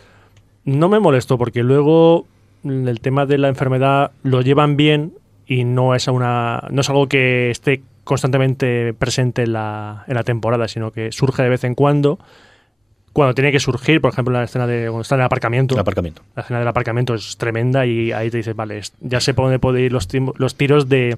no me molestó porque luego el tema de la enfermedad lo llevan bien y no es, una, no es algo que esté constantemente presente en la, en la temporada, sino que surge de vez en cuando. Cuando tiene que surgir, por ejemplo, la escena de cuando está en el aparcamiento. El aparcamiento. La escena del aparcamiento es tremenda y ahí te dices, vale, ya sé por dónde pueden ir los, los tiros de,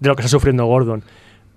de lo que está sufriendo Gordon.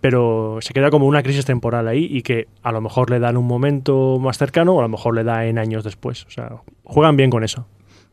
Pero se queda como una crisis temporal ahí y que a lo mejor le da en un momento más cercano o a lo mejor le da en años después. O sea, juegan bien con eso.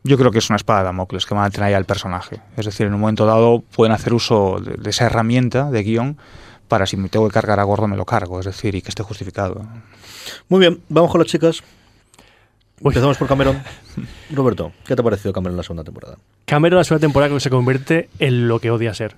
Yo creo que es una espada de Damocles que van a tener ahí al personaje. Es decir, en un momento dado pueden hacer uso de, de esa herramienta de guion para si me tengo que cargar a Gordo me lo cargo, es decir, y que esté justificado. Muy bien, vamos con las chicas. Uy. Empezamos por Cameron. Roberto, ¿qué te ha parecido Cameron en la segunda temporada? Cameron la segunda temporada que se convierte en lo que odia ser.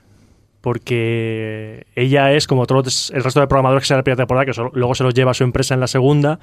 Porque ella es, como todos el resto de programadores que se la primera temporada, que solo- luego se los lleva a su empresa en la segunda,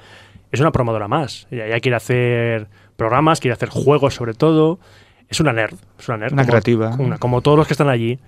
es una programadora más. Ella, ella quiere hacer programas, quiere hacer juegos sobre todo. Es una nerd. Es una nerd. Una como- creativa. una- como todos los que están allí.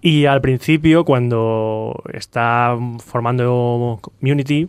Y al principio, cuando está formando Community,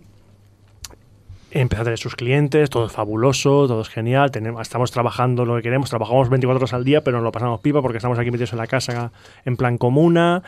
empieza a tener sus clientes, todo es fabuloso, todo es genial, tenemos, estamos trabajando lo que queremos, trabajamos 24 horas al día, pero nos lo pasamos pipa porque estamos aquí metidos en la casa en plan comuna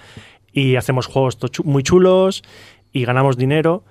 y hacemos juegos muy chulos y ganamos dinero,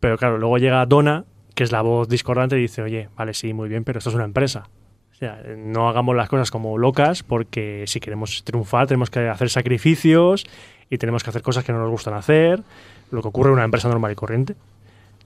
pero claro, luego llega Donna, que es la voz discordante, y dice, oye, vale, sí, muy bien, pero esto es una empresa. O sea, no hagamos las cosas como locas porque si queremos triunfar tenemos que hacer sacrificios y tenemos que hacer cosas que no nos gustan hacer, lo que ocurre en una empresa normal y corriente.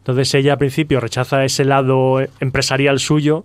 Entonces ella al principio rechaza ese lado empresarial suyo,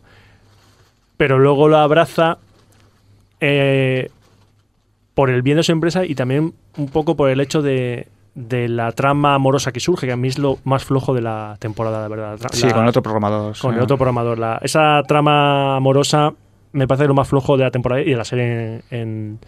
pero luego lo abraza eh, por el bien de su empresa y también un poco por el hecho de, de la trama amorosa que surge, que a mí es lo más flojo de la temporada, la verdad. La- Sí, con otro programador. con sí. el otro programador. La- esa trama amorosa me parece lo más flojo de la temporada y de la serie en, en,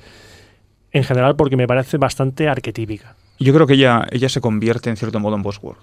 en general porque me parece bastante arquetípica. Yo creo que ella, ella se convierte en cierto modo en Bosworth.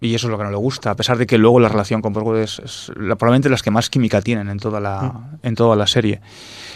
Y eso es lo que no le gusta, a pesar de que luego la relación con Bosworth es, es la- probablemente las que más química tienen en toda la, en toda la serie.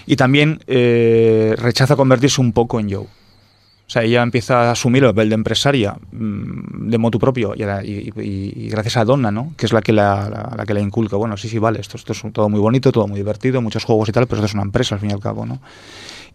Y también eh, rechaza convertirse un poco en Joe. O sea, ella empieza a asumir el papel de empresaria mm, de motu propio y, y- y- gracias a Donna, ¿no? Que es la que la, la- la que la inculca. Bueno, sí, sí, vale, esto, esto es todo muy bonito, todo muy divertido, muchos juegos y tal, pero esto es una empresa al fin y al cabo, ¿no?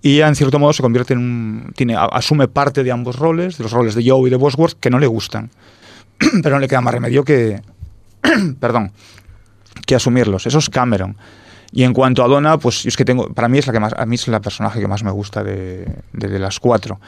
y ella en cierto modo se convierte en un, tiene, asume parte de ambos roles, de los roles de Joe y de Bosworth, que no le gustan. Pero no le queda más remedio que, perdón, que asumirlos. Eso es Cameron. Y en cuanto a Donna, pues es que tengo, para mí es la que más, a mí es la personaje que más me gusta de, de- de las cuatro.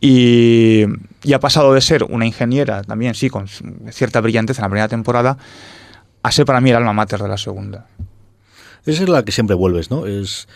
Y, y ha pasado de ser una ingeniera también, sí, con cierta brillantez en la primera temporada, a ser para mí el alma mater de la segunda. Esa es la que siempre vuelves, ¿no? Es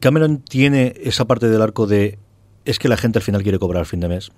Cameron tiene esa parte del arco de es que la gente al final quiere cobrar al fin de mes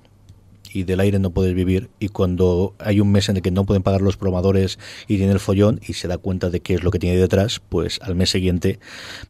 y del aire no puedes vivir y cuando hay un mes en el que no pueden pagar los promadores y tiene el follón y se da cuenta de qué es lo que tiene detrás, pues al mes siguiente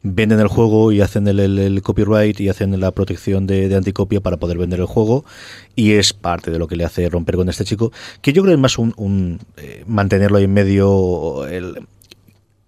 venden el juego y hacen el, el- el copyright y hacen la protección de, de anticopia para poder vender el juego y es parte de lo que le hace romper con este chico, que yo creo es más un, un, eh, mantenerlo ahí en medio, el,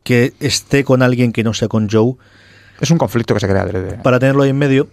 que esté con alguien que no sea con Joe Es un conflicto que se crea para tenerlo ahí en medio.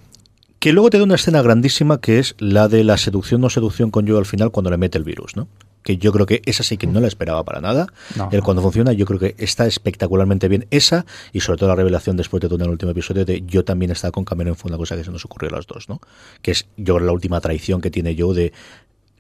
Que luego te da una escena grandísima que es la de la seducción no seducción con Joe al final cuando le mete el virus, ¿no? Que yo creo que esa sí que no la esperaba para nada. No. El cuando funciona, yo creo que está espectacularmente bien esa y sobre todo la revelación después de todo en el último episodio de yo también estaba con Cameron fue una cosa que se nos ocurrió a los dos, ¿no? Que es yo la última traición que tiene Joe de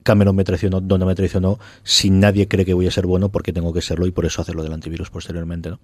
Cameron me traicionó, Donna me traicionó, si nadie cree que voy a ser bueno, porque tengo que serlo y por eso hacerlo del antivirus posteriormente, ¿no?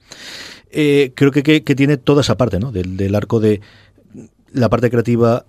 Eh, creo que, que- que tiene toda esa parte, ¿no? Del, del arco de la parte creativa,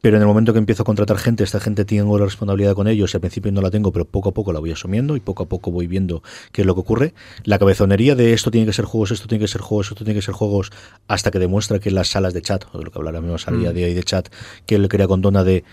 pero en el momento que empiezo a contratar gente, esta gente tengo la responsabilidad con ellos, y al principio no la tengo, pero poco a poco la voy asumiendo y poco a poco voy viendo qué es lo que ocurre. La cabezonería de esto tiene que ser juegos, esto tiene que ser juegos, esto tiene que ser juegos, hasta que demuestra que las salas de chat, o de lo que hablaremos a día de hoy de chat, que él crea con Donna de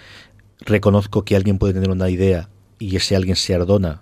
reconozco que alguien puede tener una idea y ese alguien sea Donna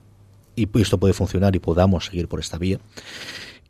y esto puede funcionar y podamos seguir por esta vía.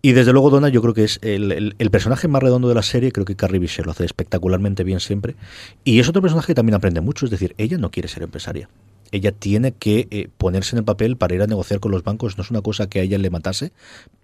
Y desde luego Donna yo creo que es el, personaje más redondo de la serie, creo que Carrie Fisher lo hace espectacularmente bien siempre. Y es otro personaje que también aprende mucho, es decir, ella no quiere ser empresaria. Ella tiene que eh, ponerse en el papel para ir a negociar con los bancos. No es una cosa que a ella le matase,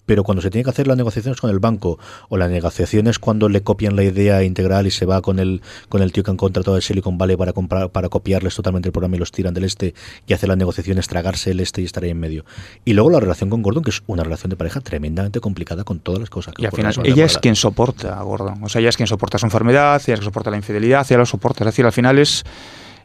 pero cuando se tiene que hacer las negociaciones con el banco o las negociaciones cuando le copian la idea integral y se va con el con el tío que han contratado de Silicon Valley para comprar para copiarles totalmente el programa y los tiran del este y hacer las negociaciones, tragarse el este y estar ahí en medio. Y luego la relación con Gordon, que es una relación de pareja tremendamente complicada con todas las cosas que Y al final, ella es quien soporta a Gordon. O sea, ella es quien soporta su enfermedad, ella es quien soporta la infidelidad, ella lo soporta. Es decir, al final es,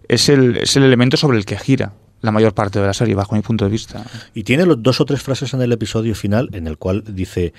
es, el, es el elemento sobre el que gira la mayor parte de la serie, bajo mi punto de vista. Y tiene los dos o tres frases en el episodio final en el cual dice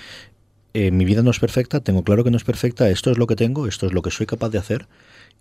eh, mi vida no es perfecta, tengo claro que no es perfecta, esto es lo que tengo, esto es lo que soy capaz de hacer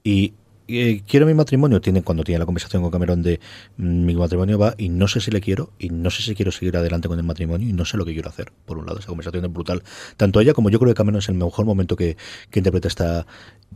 y eh, quiero mi matrimonio, tiene cuando tiene la conversación con Cameron de mm, mi matrimonio va y no sé si le quiero y no sé si quiero seguir adelante con el matrimonio y no sé lo que quiero hacer. Por un lado, esa conversación es brutal. Tanto ella como yo creo que Cameron es el mejor momento que, que interpreta esta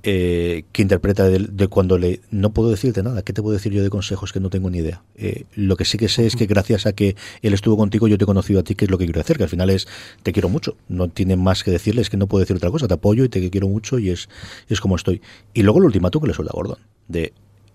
eh, que interpreta de, de cuando le no puedo decirte nada, ¿qué te puedo decir yo de consejos que no tengo ni idea? Eh, lo que sí que sé es que gracias a que él estuvo contigo, yo te he conocido a ti, qué es lo que quiero hacer, que al final es te quiero mucho, no tiene más que decirle, es que no puedo decir otra cosa, te apoyo y te quiero mucho y es, es como estoy. Y luego el ultimátum que le suelta a Gordon, de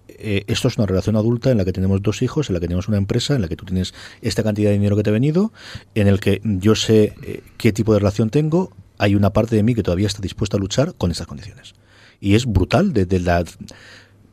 eh, esto es una relación adulta en la que tenemos dos hijos, en la que tenemos una empresa, en la que tú tienes esta cantidad de dinero que te ha venido, en el que yo sé eh, qué tipo de relación tengo, hay una parte de mí que todavía está dispuesta a luchar con estas condiciones. Y es brutal, desde la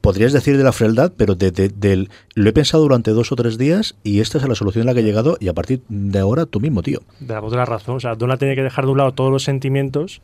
podrías decir de la frialdad, pero de, de- del lo he pensado durante dos o tres días y esta es la solución en la que he llegado y a partir de ahora tú mismo, tío. De la la razón. O sea, Donna tiene que dejar de un lado todos los sentimientos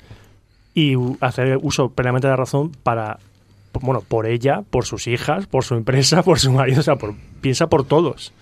y hacer uso plenamente de la razón para, bueno, por ella, por sus hijas, por su empresa, por su marido. O sea, por- piensa por todos.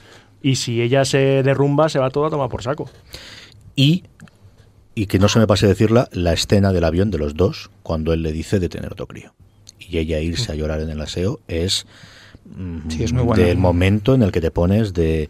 Y si ella se derrumba, se va todo a tomar por saco. Y, y que no se me pase decirla, la escena del avión de los dos, cuando él le dice de tener otro crío. Y ella irse a llorar en el aseo es, mm, Sí, es muy buena. del momento en el que te pones de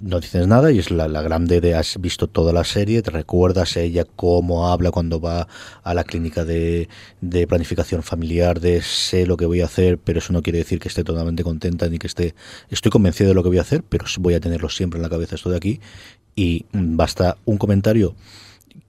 no dices nada y es la, la grande de has visto toda la serie, te recuerdas a ella cómo habla cuando va a la clínica de, de planificación familiar, de sé lo que voy a hacer, pero eso no quiere decir que esté totalmente contenta ni que esté, estoy convencido de lo que voy a hacer, pero voy a tenerlo siempre en la cabeza esto de aquí y mm, basta un comentario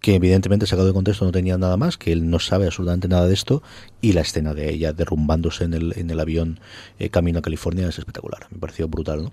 que evidentemente sacado de contexto no tenía nada más, que él no sabe absolutamente nada de esto, y la escena de ella derrumbándose en el, en el avión eh, camino a California es espectacular, me pareció brutal. ¿no?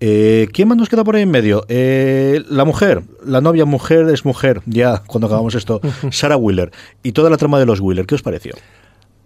Eh, ¿Quién más nos queda por ahí en medio? Eh, la mujer, la novia mujer es mujer, ya cuando acabamos esto, Sarah Wheeler, y toda la trama de los Wheeler, ¿qué os pareció?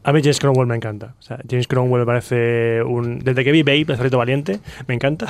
A mí James Cromwell me encanta. O sea, James Cromwell me parece un... Desde que vi Babe, el valiente, me encanta.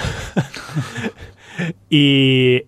y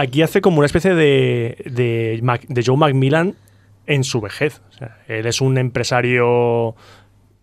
aquí hace como una especie de, de, de Joe Macmillan en su vejez. O sea, él es un empresario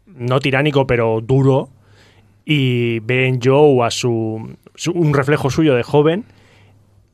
no tiránico, pero duro, y ve en Joe a su, un reflejo suyo de joven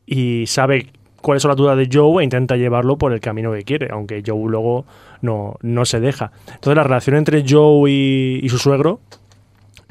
y sabe cuáles son las dudas de Joe e intenta llevarlo por el camino que quiere, aunque Joe luego no, no se deja. Entonces la relación entre Joe y, su suegro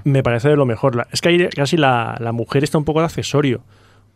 me parece de lo mejor. Es que ahí casi la, la mujer está un poco de accesorio,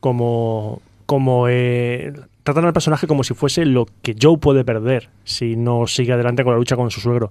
como, como eh, tratan al personaje como si fuese lo que Joe puede perder si no sigue adelante con la lucha con su suegro.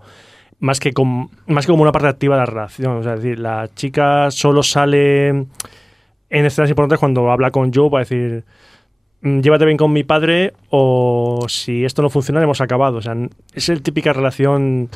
Más que, com- más que como una parte activa de la relación. O sea, es decir, la chica solo sale en escenas importantes cuando habla con Joe para decir "Mm, llévate bien con mi padre o si esto no funciona hemos acabado. O sea, es el típica relación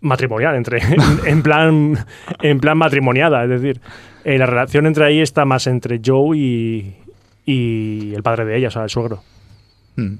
matrimonial entre en, en plan en plan matrimoniada, es decir, eh, la relación entre ahí está más entre Joe y, y el padre de ella, o sea, el suegro. Mm.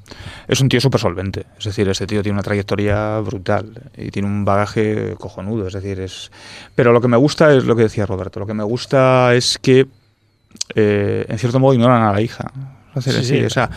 Es un tío súper solvente. Es decir, ese tío tiene una trayectoria brutal y tiene un bagaje cojonudo. Es decir, es. Pero lo que me gusta es lo que decía Roberto. Lo que me gusta es que, eh, en cierto modo, ignoran a la hija. Es decir, Sí, sí, sí. o sea,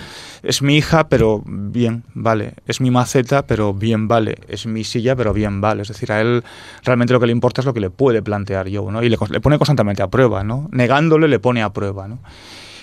es mi hija, pero bien, vale. Es mi maceta, pero bien, vale. Es mi silla, pero bien, vale. Es decir, a él realmente lo que le importa es lo que le puede plantear yo, ¿no? Y le, le pone constantemente a prueba, ¿no? Negándole le pone a prueba, ¿no?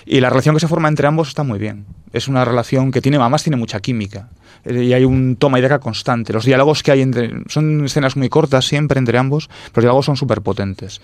Y la relación que se forma entre ambos está muy bien. Es una relación que tiene, además tiene mucha química. Eh, Y hay un toma y daca constante. Los diálogos que hay entre... Son escenas muy cortas siempre entre ambos, los diálogos son súper potentes.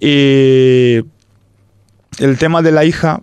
Y el tema de la hija,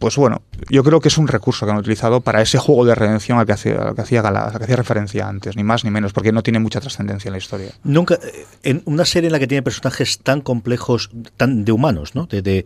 pues bueno, yo creo que es un recurso que han utilizado para ese juego de redención al que hacía, al que hacía, Gala- al que hacía referencia antes, ni más ni menos, porque no tiene mucha trascendencia en la historia. Nunca, eh, en una serie en la que tiene personajes tan complejos, tan de humanos, ¿no? De, de-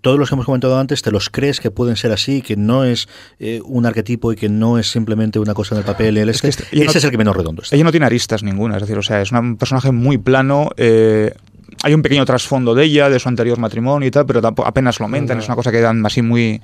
todos los que hemos comentado antes, te los crees que pueden ser así, que no es eh, un arquetipo y que no es simplemente una cosa en el papel. El Es que este, este- ese no- es el que menos redondo está. Ella no tiene aristas ninguna, es decir, o sea, es un personaje muy plano. eh, hay un pequeño trasfondo de ella, de su anterior matrimonio y tal, pero apenas lo aumentan, No. es una cosa que dan así muy.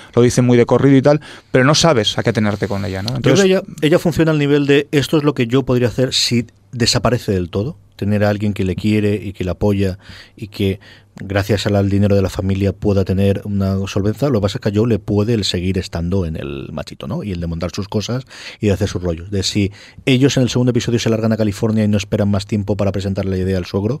lo dicen muy de corrido y tal, pero no sabes a qué tenerte con ella, ¿no? Entonces, ella, ella funciona al nivel de esto es lo que yo podría hacer si desaparece del todo. Tener a alguien que le quiere y que le apoya y que gracias al, dinero de la familia pueda tener una solvencia. Lo que pasa es que a Joe le puede el seguir estando en el machito, ¿no? Y el de montar sus cosas y de hacer sus rollos. De si ellos en el segundo episodio se largan a California y no esperan más tiempo para presentar la idea al suegro,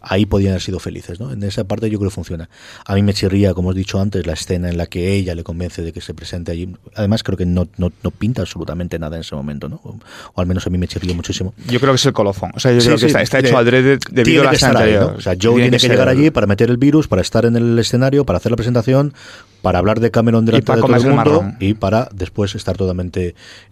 ahí podían haber sido felices, ¿no? En esa parte yo creo que funciona. A mí me chirría, como os he dicho antes, la escena en la que ella le convence de que se presente allí. Además, creo que no, no, no pinta absolutamente nada en ese momento, ¿no? O, o al menos a mí me chirría muchísimo. yo creo que es el colofón. O sea, yo Sí, creo sí, que está, está tiene- hecho adrede debido tiene a la que estar ahí. ¿no? O sea, Joe tiene, que, ser- llegar allí para meter el virus, para estar en el escenario, para hacer la presentación, para hablar de Cameron delante de todo el mundo y para después estar totalmente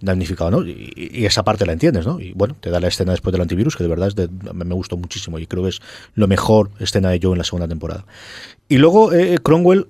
damnificado, ¿no? Y, y esa parte la entiendes, ¿no? Y bueno, te da la escena después del antivirus, que de verdad es de- me me gustó muchísimo y creo que es lo mejor escena de Joe en la segunda temporada. Y luego eh, Cromwell,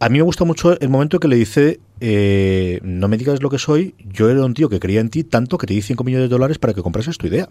a mí me gusta mucho el momento que le dice, eh, no me digas lo que soy, yo era un tío que creía en ti tanto que te di 5 millones de dólares para que comprases tu idea.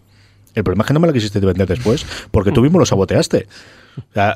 El problema es que no me la quisiste vender después, porque tú mismo lo saboteaste.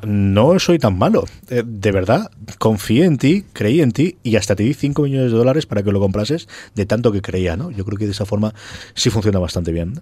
No soy tan malo. Eh, de verdad, confié en ti, creí en ti y hasta te di 5 millones de dólares para que lo comprases de tanto que creía, ¿no? Yo creo que de esa forma sí funciona bastante bien.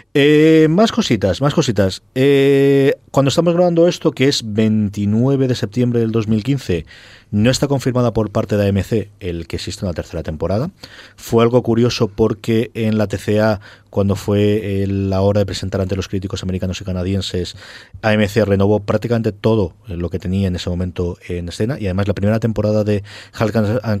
Eh, más cositas, más cositas. Eh, cuando estamos grabando esto, que es 29 de septiembre del 2015, no está confirmada por parte de AMC el que existe una tercera temporada. Fue algo curioso porque en la TCA, cuando fue eh, la hora de presentar ante los críticos americanos y canadienses, AMC renovó prácticamente todo lo que tenía en ese momento en escena y además la primera temporada de Hulk and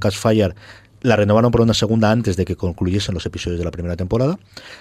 Catch Fire la renovaron por una segunda antes de que concluyesen los episodios de la primera temporada.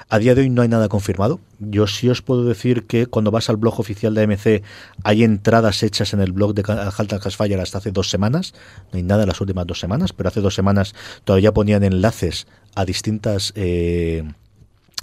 A día de hoy no hay nada confirmado. Yo sí os puedo decir que cuando vas al blog oficial de AMC hay entradas hechas en el blog de Haltan Fire hasta hace dos semanas. No hay nada en las últimas dos semanas, pero hace dos semanas todavía ponían enlaces a distintas... Eh,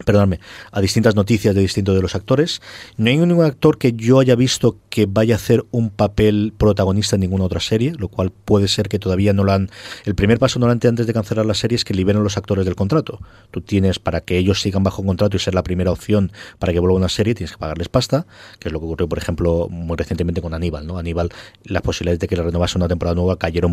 perdóname, a distintas noticias de distintos de los actores. No hay ningún actor que yo haya visto que vaya a hacer un papel protagonista en ninguna otra serie, lo cual puede ser que todavía no lo han... El primer paso normalmente antes de cancelar la serie es que liberen los actores del contrato. Tú tienes, para que ellos sigan bajo contrato y ser la primera opción para que vuelva una serie, tienes que pagarles pasta, que es lo que ocurrió, por ejemplo, muy recientemente con Aníbal. ¿no? Aníbal, las posibilidades de que le renovase una temporada nueva cayeron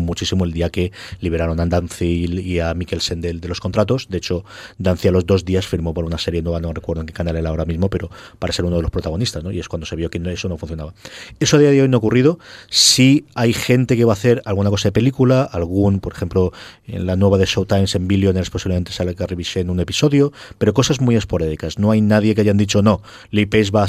muchísimo el día que liberaron a Dancy y a Mikkelsen de, de los contratos. De hecho, Dancy a los dos días firmó por una serie nueva, no recuerdo en qué canal era ahora mismo, pero para ser uno de los protagonistas, ¿no? Y es cuando se vio que no- eso no funcionaba. Eso a día de hoy no ha ocurrido. Sí hay gente que va a hacer alguna cosa de película, algún, por ejemplo, en la nueva de Showtime en Billionaires posiblemente sale Carrie en un episodio, pero cosas muy esporádicas. No hay nadie que hayan dicho, no, Lee Pace va a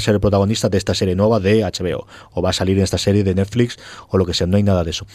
ser el protagonista de esta serie nueva de HBO, o va a salir en esta serie de Netflix, o lo que sea. No hay nada de eso.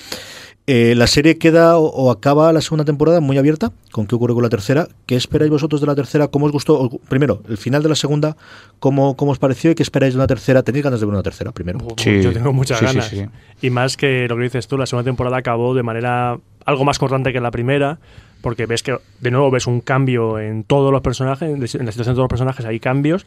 Eh, la serie queda o, o acaba la segunda temporada muy abierta. ¿Con qué ocurre con la tercera? ¿Qué esperáis vosotros de la tercera? ¿Cómo os gustó? O, Primero, el final de la segunda, ¿cómo, cómo os pareció y qué esperáis de una tercera? ¿Tenéis ganas de ver una tercera primero? Sí. Yo tengo muchas Sí, sí, ganas. sí. Y más que lo que dices tú, la segunda temporada acabó de manera algo más cortante que la primera, porque ves que de nuevo ves un cambio en todos los personajes, en la situación de todos los personajes hay cambios,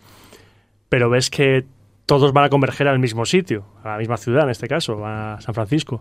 pero ves que todos van a converger al mismo sitio, a la misma ciudad en este caso, a San Francisco.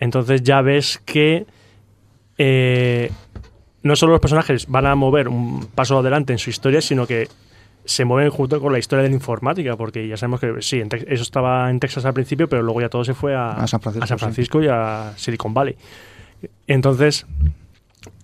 Entonces ya ves que eh, no solo los personajes van a mover un paso adelante en su historia, sino que se mueven junto con la historia de la informática, porque ya sabemos que sí, eso estaba en Texas al principio, pero luego ya todo se fue a, A San Francisco, a San sí. Francisco y a Silicon Valley. Entonces,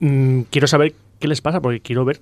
mm, quiero saber qué les pasa, porque quiero ver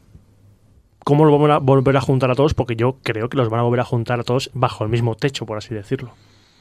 cómo lo van a volver a juntar a todos, porque yo creo que los van a volver a juntar a todos bajo el mismo techo, por así decirlo.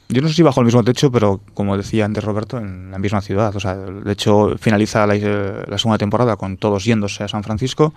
Yo no sé si bajo el mismo techo, pero como decía antes Roberto, en la misma ciudad. O sea, de hecho, finaliza la, eh, segunda temporada con todos yéndose a San Francisco.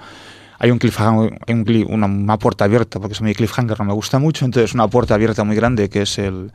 Hay un cliffhanger, un una, puerta abierta, porque eso mi cliffhanger no me gusta mucho, entonces una puerta abierta muy grande que es el,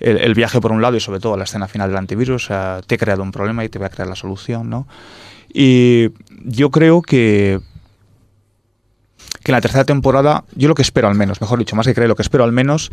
el, viaje por un lado y sobre todo la escena final del antivirus. Te he creado un problema y te voy a crear la solución, ¿no? Y yo creo que que en la tercera temporada, yo lo que espero al menos, mejor dicho, más que creo, lo que espero al menos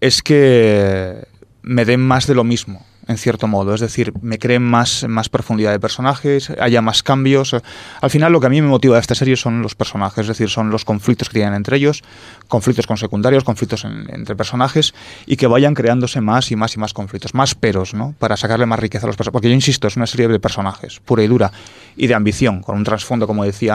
es que me den más de lo mismo, en cierto modo. Es decir, me creen más, más profundidad de personajes, haya más cambios. Al final, lo que a mí me motiva de esta serie son los personajes, es decir, son los conflictos que tienen entre ellos, conflictos con secundarios, conflictos en- entre personajes, y que vayan creándose más y más y más conflictos, más peros, ¿no? Para sacarle más riqueza a los personajes. Porque yo insisto, es una serie de personajes, pura y dura, y de ambición, con un trasfondo, como decía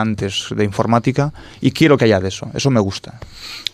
antes, de informática, y quiero que haya de eso. Eso me gusta.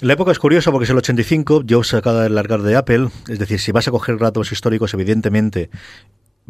La época es curiosa porque es el 85, Joe se acaba de largar de Apple, es decir, si vas a coger datos históricos, evidentemente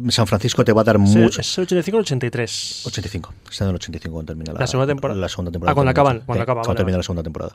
San Francisco te va a dar ¿Es mucho. ¿Es el 85 o el 83? 85, está en el 85 cuando termina la, La segunda temporada. La segunda temporada. Ah, cuando acaban, cuando Sí, acaba, cuando vale, termina vale. la segunda temporada.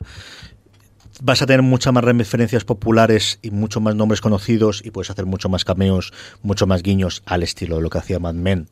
Vas a tener muchas más referencias populares y muchos más nombres conocidos y puedes hacer mucho más cameos, mucho más guiños al estilo de lo que hacía Mad Men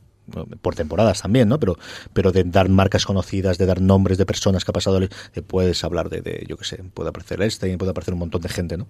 por temporadas también, ¿no? Pero, pero de dar marcas conocidas, de dar nombres de personas que ha pasado, puedes hablar de, yo qué sé, puede aparecer Einstein, puede aparecer un montón de gente, ¿no?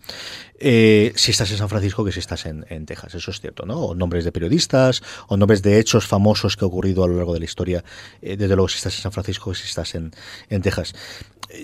Eh, si estás en San Francisco que si estás en, en Texas, eso es cierto, ¿no? O nombres de periodistas, o nombres de hechos famosos que ha ocurrido a lo largo de la historia, eh, desde luego si estás en San Francisco que si estás en, en Texas.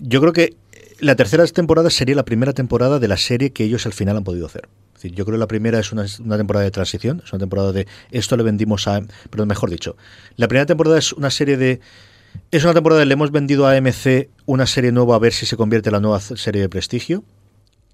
Yo creo que la tercera temporada sería la primera temporada de la serie que ellos al final han podido hacer. Yo creo que la primera es una, temporada de transición, es una temporada de esto le vendimos a... Pero mejor dicho, la primera temporada es una serie de... Es una temporada de le hemos vendido a AMC una serie nueva a ver si se convierte en la nueva serie de prestigio.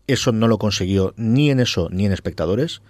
Eso no lo consiguió ni en eso ni en espectadores.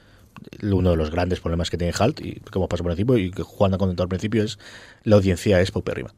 Uno de los grandes problemas que tiene Halt, y hemos pasado por encima, y que Juan ha comentado al principio, es la audiencia es paupérrima.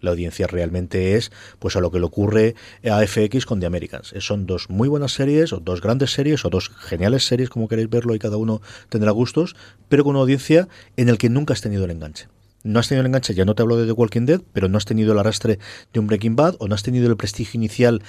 La audiencia realmente es pues a lo que le ocurre a FX con The Americans. Son dos muy buenas series, o dos grandes series, o dos geniales series, como queréis verlo, y cada uno tendrá gustos, pero con una audiencia en el que nunca has tenido el enganche. No has tenido el enganche, ya no te hablo de The Walking Dead, pero no has tenido el arrastre de un Breaking Bad, o no has tenido el prestigio inicial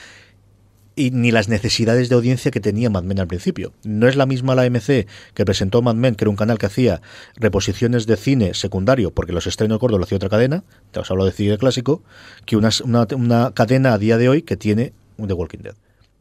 y ni las necesidades de audiencia que tenía Mad Men al principio. No es la misma la AMC que presentó Mad Men, que era un canal que hacía reposiciones de cine secundario, porque los estrenos gordos lo hacía otra cadena, te os hablo de cine clásico, que una, una, cadena a día de hoy que tiene un The Walking Dead.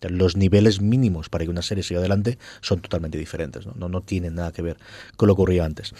Los niveles mínimos para que una serie siga adelante son totalmente diferentes, no, no, no tienen nada que ver con lo que ocurría antes.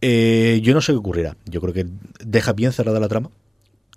Eh, yo no sé qué ocurrirá, yo creo que deja bien cerrada la trama,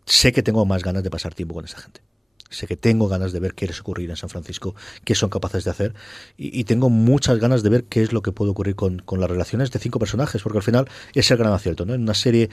sé que tengo más ganas de pasar tiempo con esta gente. Sé que tengo ganas de ver qué les ocurrir en San Francisco, qué son capaces de hacer, y, y tengo muchas ganas de ver qué es lo que puede ocurrir con, con, las relaciones de cinco personajes, porque al final es el gran acierto, ¿no? En una serie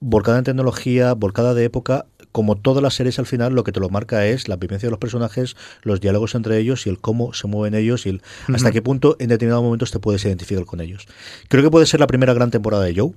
volcada en tecnología, volcada de época, como todas las series al final, lo que te lo marca es la vivencia de los personajes, los diálogos entre ellos y el cómo se mueven ellos y el, uh -huh. hasta qué punto en determinados momentos te puedes identificar con ellos. Creo que puede ser la primera gran temporada de Joe.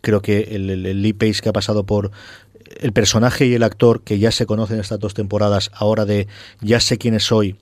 Creo que el, el, el Lee Pace que ha pasado por el personaje y el actor que ya se conocen estas dos temporadas, ahora de ya sé quién soy,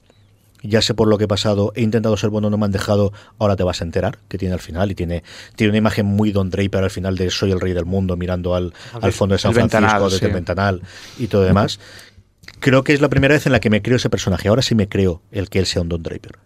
ya sé por lo que he pasado, he intentado ser bueno, no me han dejado, ahora te vas a enterar que tiene al final y tiene, tiene una imagen muy Don Draper al final de soy el rey del mundo mirando al, al fondo de San Francisco desde sí. el ventanal y todo demás. Creo que es la primera vez en la que me creo ese personaje. Ahora sí me creo el que él sea un Don Draper.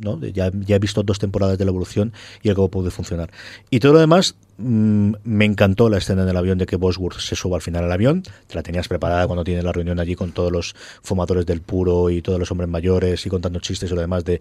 ¿No? Ya, ya he visto dos temporadas de la evolución y el cómo puede funcionar. Y todo lo demás, mm, me encantó la escena en el avión de que Bosworth se suba al final al avión. Te la tenías preparada cuando tiene la reunión allí con todos los fumadores del puro y todos los hombres mayores y contando chistes y lo demás de.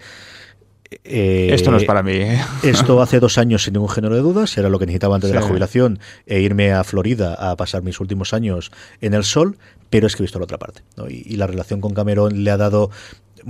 eh, Esto no es para mí. ¿eh? esto hace dos años sin ningún género de dudas, era lo que necesitaba antes de la jubilación e irme a Florida a pasar mis últimos años en el sol, pero es que he visto la otra parte. ¿no? Y, y la relación con Cameron le ha dado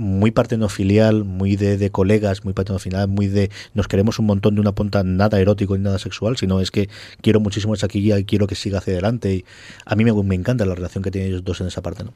muy partenofilial, muy de, de colegas, muy partenofilial, muy de nos queremos un montón de una punta nada erótico ni nada sexual, sino es que quiero muchísimo esa Shaquilla y quiero que siga hacia adelante. Y a mí me, me encanta la relación que tienen ellos dos en esa parte. ¿no?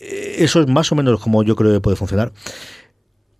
Eh, Eso es más o menos como yo creo que puede funcionar.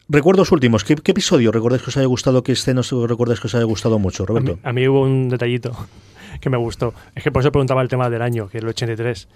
Recuerdos últimos. ¿Qué, qué episodio recordáis que os haya gustado? ¿Qué escenas recordáis que os haya gustado mucho, A mí, Roberto? a mí hubo un detallito que me gustó. Es que por eso preguntaba el tema del año, que es el 83.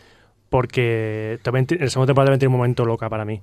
Porque también, ti- el segundo temporada también tiene un momento loca para mí.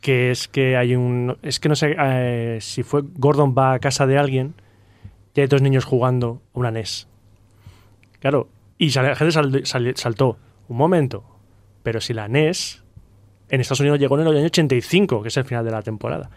Que es que hay un. Es que no sé eh, si fue Gordon va a casa de alguien y hay dos niños jugando a una NES. Claro. Y la gente sal- sal- saltó. Un momento. Pero si la NES en Estados Unidos llegó en el año 85, que es el final de la temporada.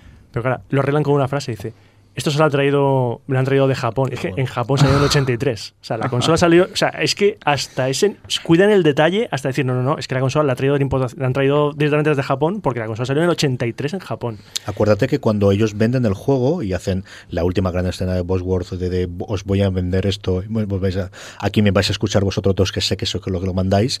Pero claro, lo arreglan con una frase, dice, esto se lo, ha traído, lo han traído de Japón. Es que en Japón salió en el 83. O sea, la consola salió... O sea, es que hasta ese... Cuidan el detalle hasta decir, no, no, no, es que la consola la, ha traído la han traído directamente desde Japón porque la consola salió en el 83 en Japón. Acuérdate que cuando ellos venden el juego y hacen la última gran escena de Bosworth de, de, os voy a vender esto, vos vais a- aquí me vais a escuchar vosotros dos que sé que eso es lo que lo mandáis,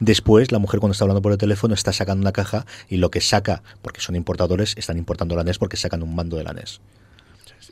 después la mujer cuando está hablando por el teléfono está sacando una caja y lo que saca, porque son importadores, están importando la NES porque sacan un mando de la NES.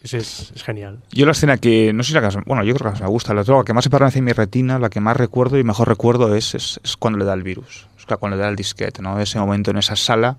Es, es- es genial. Yo la escena que, no sé si la que bueno, yo creo que me gusta, la, que más se permanece en mi retina, la que más recuerdo y mejor recuerdo es, es, es cuando le da el virus, sea, cuando le da el disquete, ¿no? Ese momento en esa sala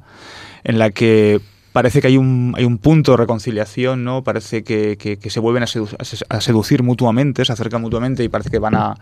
en la que parece que hay un, hay un punto de reconciliación, ¿no? Parece que, que- se vuelven a, sedu- a se- a seducir mutuamente, se acercan mutuamente y parece que van a,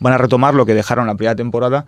van a retomar lo que dejaron la primera temporada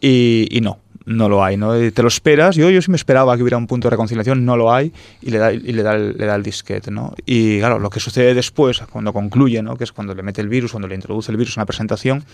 y no, no lo hay, ¿no? Y Te lo esperas, yo, yo sí me esperaba que hubiera un punto de reconciliación, no lo hay, y le da, y le da, el, le da el disquete, ¿no? Y claro, lo que sucede después, cuando concluye, ¿no? Que es cuando le mete el virus, cuando le introduce el virus en la presentación,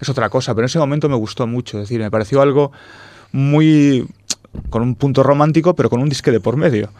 es otra cosa, pero en ese momento me gustó mucho, es decir, me pareció algo muy... con un punto romántico, pero con un disquete por medio,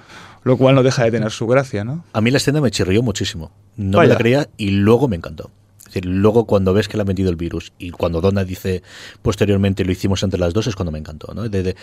lo cual no deja de tener su gracia, ¿no? A mí la escena me chirrió muchísimo. No Vaya. me la creía y luego me encantó. Decir, luego cuando ves que le ha metido el virus y cuando Donna dice posteriormente lo hicimos entre las dos es cuando me encantó. ¿no? De-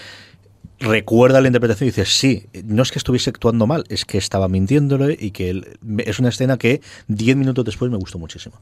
recuerda la interpretación y dices, sí, no es que estuviese actuando mal, es que estaba mintiéndole y que él- es una escena que 10 minutos después me gustó muchísimo.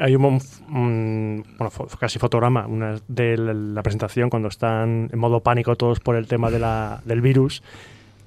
Hay, un, un- bueno, casi fotograma de la, presentación cuando están en modo pánico todos por el tema del virus,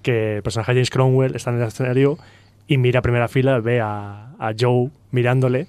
que el personaje James Cromwell está en el escenario y mira a primera fila, ve a Joe mirándole,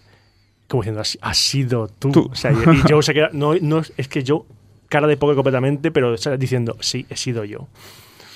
como diciendo, has, has sido tú. Tú. O sea, y, y Joe se queda, no, no, es- que Joe, cara de poco completamente, pero está diciendo, sí, he sido yo.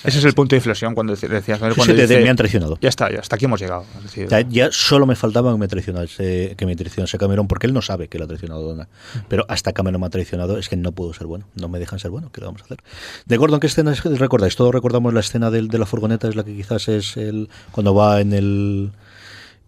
Ese es el punto de inflexión cuando dec- decías, ¿no? Sí, cuando sí, dice, me han traicionado. ya está, ya hasta aquí hemos llegado. Decir, ya solo me faltaba que me traicionase, que me traicionase Cameron, porque él no sabe que le ha traicionado Donna. Pero hasta Cameron me ha traicionado, es que no puedo ser bueno. No me dejan ser bueno, ¿qué le vamos a hacer? De Gordon, ¿qué escena es- recordáis? Todos recordamos la escena del- de la furgoneta, es la que quizás es el cuando va en el,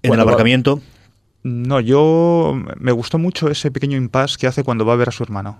en el va- aparcamiento. No, yo me gustó mucho ese pequeño impasse que hace cuando va a ver a su hermano.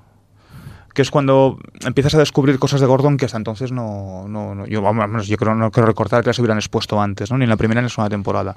Que es cuando empiezas a descubrir cosas de Gordon que hasta entonces no. no, no- yo, yo creo, no quiero recordar que las hubieran expuesto antes, ¿no? ni en la primera ni en la segunda temporada.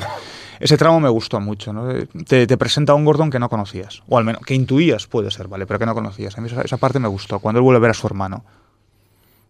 Ese tramo me gustó mucho. ¿no? Te, te presenta a un Gordon que no conocías. O al menos que intuías, puede ser, ¿vale? Pero que no conocías. A mí esa, parte me gustó. Cuando él vuelve a ver a su hermano.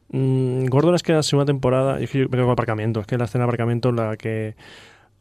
Mm, Gordon es que la segunda temporada, es que yo me quedo con aparcamiento, es que la escena de aparcamiento la que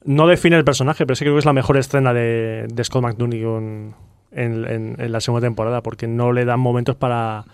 no define el personaje, pero sí creo que es la mejor escena de, Scott McDooney en, la segunda temporada, porque no le dan momentos para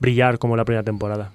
brillar como en la primera temporada.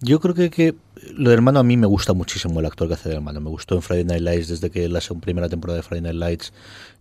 Yo creo que, lo de hermano a mí me gusta muchísimo el actor que hace de hermano. Me gustó en Friday Night Lights desde que la primera temporada de Friday Night Lights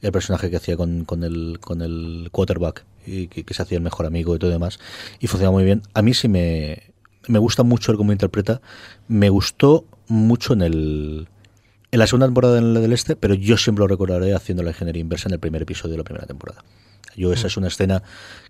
el personaje que hacía con, el, con el quarterback y que, que se hacía el mejor amigo y todo demás. Y funcionaba muy bien. A mí sí me, me gusta mucho el cómo interpreta. Me gustó mucho en el en la segunda temporada en la del Este, pero yo siempre lo recordaré haciendo la ingeniería inversa en el primer episodio de la primera temporada. Yo esa es una escena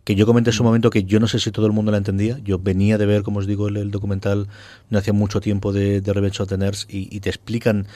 que yo comenté en su momento que yo no sé si todo el mundo la entendía. Yo venía de ver, como os digo, el, el documental no hacía mucho tiempo de, de Revenge of the Nerds y, y te explican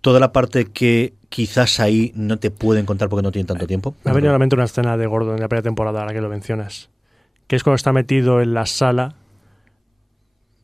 toda la parte que quizás ahí no te pueden contar porque no tienen tanto tiempo. Me ha venido a la mente una escena de Gordon en la primera temporada, ahora que lo mencionas, que es cuando está metido en la sala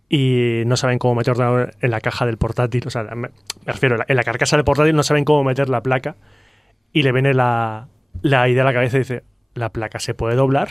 y no saben cómo meter ordenador en la caja del portátil. O sea, me, refiero, en la, carcasa del portátil no saben cómo meter la placa y le viene la, la idea a la cabeza y dice, la placa se puede doblar.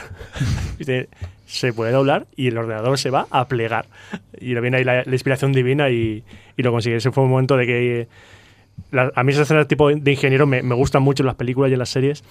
se puede doblar y el ordenador se va a plegar. Y le viene ahí la, inspiración divina y, y lo consigue. Ese fue un momento de que... a mí esas escenas tipo de ingeniero me, me gustan mucho en las películas y en las series.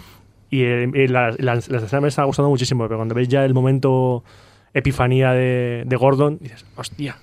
Y, eh, las, escenas me están gustando muchísimo. Pero cuando ves ya el momento epifanía de, Gordon, dices, hostia,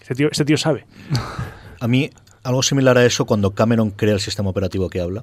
ese tío, ese tío sabe. A mí, algo similar a eso, cuando Cameron crea el sistema operativo que habla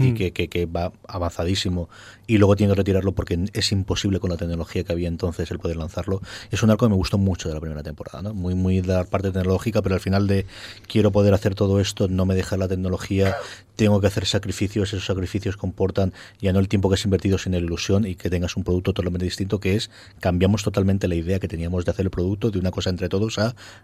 y Hmm. que, que- que va avanzadísimo y luego tiene que retirarlo porque es imposible con la tecnología que había entonces el poder lanzarlo. Es un arco que me gustó mucho de la primera temporada, ¿no? Muy, muy de la parte tecnológica, pero al final de quiero poder hacer todo esto, no me deja la tecnología, tengo que hacer sacrificios, esos sacrificios comportan ya no el tiempo que has invertido, sino la ilusión y que tengas un producto totalmente distinto, que es cambiamos totalmente la idea que teníamos de hacer el producto de una cosa entre todos a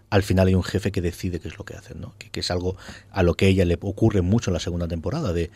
al final hay un jefe que decide qué es lo que hacen, ¿no? Que, que es algo a lo que ella le ocurre mucho en la segunda temporada de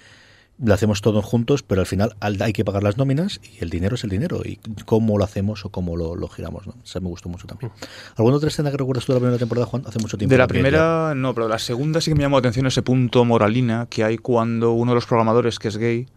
lo hacemos todos juntos, pero al final al- hay que pagar las nóminas y el dinero es el dinero. Y cómo lo hacemos o cómo lo, lo giramos. ¿no? Esa me gustó mucho también. ¿Alguna otra escena que recuerdas tú de la primera temporada, Juan? Hace mucho tiempo. De la primera, no, pero de la segunda sí que me llamó la atención ese punto moralina que hay cuando uno de los programadores, que es gay,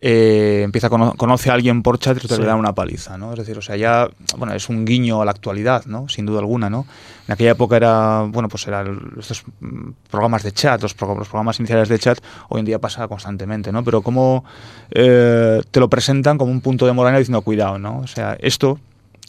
eh, empieza a cono- conoce a alguien por chat y que Sí. le da una paliza, ¿no? Es decir, o sea, ya, bueno, es un guiño a la actualidad, ¿no? Sin duda alguna, ¿no? En aquella época era, bueno, pues eran estos mm, programas de chat, los, pro- los programas iniciales de chat, hoy en día pasa constantemente, ¿no? Pero cómo eh, te lo presentan como un punto de moralina diciendo, cuidado, ¿no? O sea, esto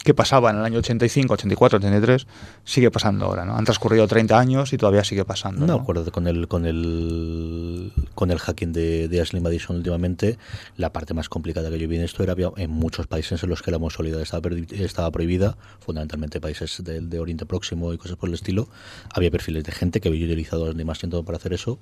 que pasaba en el año 85, 84, 83, sigue pasando ahora, ¿no? Han transcurrido 30 años y todavía sigue pasando. No, ¿no? acuerdo con el con el con el hacking de, de Ashley Madison últimamente, la parte más complicada que yo vi en esto era había en muchos países en los que la homosexualidad estaba, prohibida, fundamentalmente países del de Oriente Próximo y cosas por el estilo, había perfiles de gente que había utilizado a Ashley Madison para hacer eso,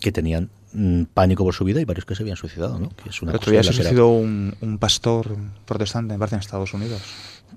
que tenían mm, pánico por su vida y varios que se habían suicidado, ¿no? Que es una El otro día en se suicidó un, un pastor protestante, me parece, en Estados Unidos.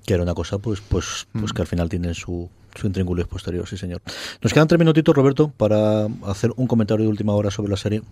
Que era una cosa pues pues pues Mm. que al final tienen su su intríngulis posterior, sí señor. Nos quedan tres minutitos, Roberto, para hacer un comentario de última hora sobre la serie.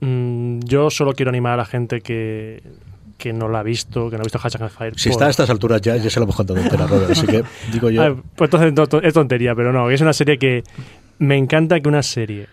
Mm, yo solo quiero animar a la gente que, que no la ha visto, que no ha visto Hashtag Fire. Si está a estas alturas ya, ya se lo hemos contado entera, Robert, así que digo yo... Pues entonces no, es tontería, pero no, es una serie que me encanta que una serie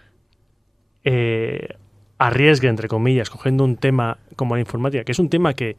eh, arriesgue, entre comillas, cogiendo un tema como la informática, que es un tema que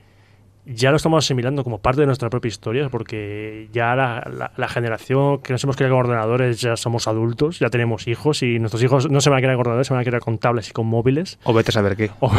ya lo estamos asimilando como parte de nuestra propia historia, porque ya la, la- la generación que nos hemos criado con ordenadores ya somos adultos, ya tenemos hijos y nuestros hijos no se van a criar con ordenadores, se van a criar con tablets y con móviles O vete a saber qué. o,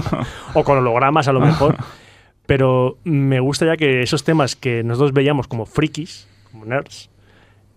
o con hologramas a lo mejor. Pero me gusta ya que esos temas que nosotros veíamos como frikis, como nerds,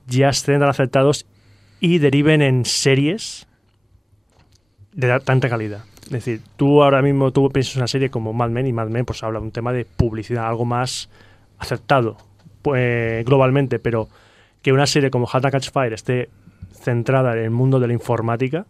ya estén tan aceptados y deriven en series de tanta calidad. Es decir, tú ahora mismo tú piensas en una serie como Mad Men y Mad Men pues habla de un tema de publicidad, algo más aceptado pues, globalmente, pero que una serie como Hat Catch Fire esté centrada en el mundo de la informática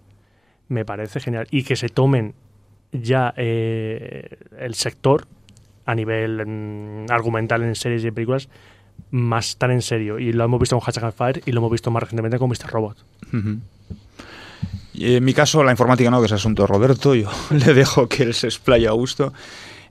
me parece genial. Y que se tomen ya eh, el sector a nivel mm, argumental en series y en películas más tan en serio. Y lo hemos visto con Hashtag Fire y lo hemos visto más recientemente con Mr. Robot. En mi caso, la informática no, que es asunto de Roberto, yo le dejo que él se explaya a gusto.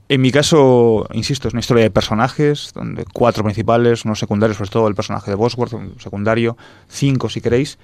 En mi caso, insisto, es una historia de personajes, donde cuatro principales, unos secundarios, sobre todo el personaje de Bosworth, un secundario, cinco si queréis.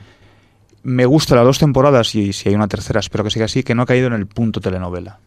Me gusta las dos temporadas y si hay una tercera, espero que siga así, que no ha caído en el punto telenovela.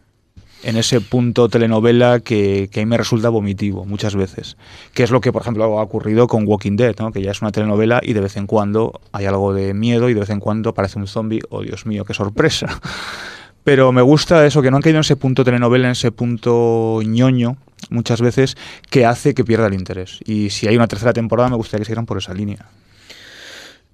En ese punto telenovela que, que a mí me resulta vomitivo muchas veces. Que es lo que, por ejemplo, ha ocurrido con Walking Dead, ¿no? que ya es una telenovela y de vez en cuando hay algo de miedo y de vez en cuando aparece un zombie. Oh, Dios mío, qué sorpresa. Pero me gusta eso, que no han caído en ese punto telenovela, en ese punto ñoño, muchas veces, que hace que pierda el interés. Y si hay una tercera temporada, me gustaría que siguieran por esa línea.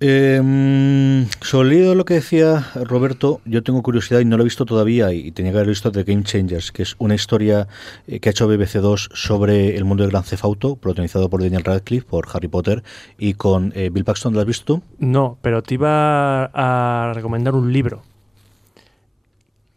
Eh, sobre lo que decía Roberto, yo tengo curiosidad y no lo he visto todavía y tenía que haber visto The Game Changers, que es una historia eh, que ha hecho BBC2 sobre el mundo del Gran Cefauto, protagonizado por Daniel Radcliffe, por Harry Potter y con eh, Bill Paxton. ¿Lo has visto? No, pero te iba a recomendar un libro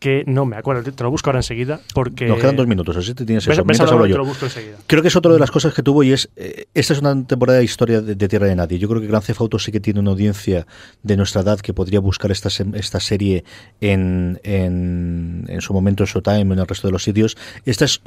que no me acuerdo, te te lo busco ahora enseguida porque... Nos quedan dos minutos, así te tienes eso. Mientras hablo te yo. lo busco enseguida. Creo que es otra de las cosas que tuvo y es, eh, esta es una temporada de historia de, de Tierra de Nadie. Yo creo que Gran Theft Auto sí que tiene una audiencia de nuestra edad que podría buscar esta, esta serie en, en, en su momento, en su time, en el resto de los sitios. Esta es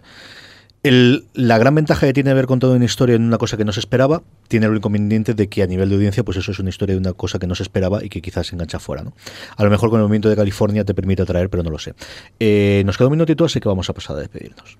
El- la gran ventaja que tiene ver con toda una historia en una cosa que no se esperaba, tiene el inconveniente de que a nivel de audiencia, pues eso es una historia de una cosa que no se esperaba y que quizás se engancha fuera, ¿no? A lo mejor con el movimiento de California te permite atraer, pero no lo sé. Eh, nos queda un minutito, así que vamos a pasar a despedirnos.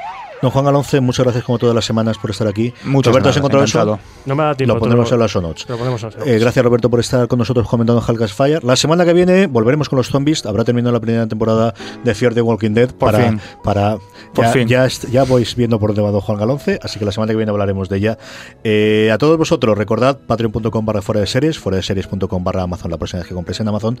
Don Juan Alonce, muchas gracias como todas las semanas por estar aquí. Muchas Roberto, ¿has gracias, encontrado eso? No me da tiempo. Lo pondremos en las show notes. Lo ponemos en las show Eh, gracias Roberto por estar con nosotros comentando Halgas Fire. La semana que viene volveremos con los zombies. Habrá terminado la primera temporada de Fear the Walking Dead. Por para, fin. para Por ya, fin. Ya, ya vais viendo por dónde va don Juan Galonce, así que la semana que viene hablaremos de ella. Eh, a todos vosotros, recordad patreon.com barra fuera de series, fuera de series.com barra Amazon, la próxima vez que compréis en Amazon.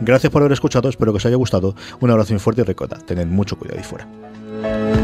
Gracias por haber escuchado, espero que os haya gustado. Un abrazo muy fuerte y recordad, tened mucho cuidado ahí fuera.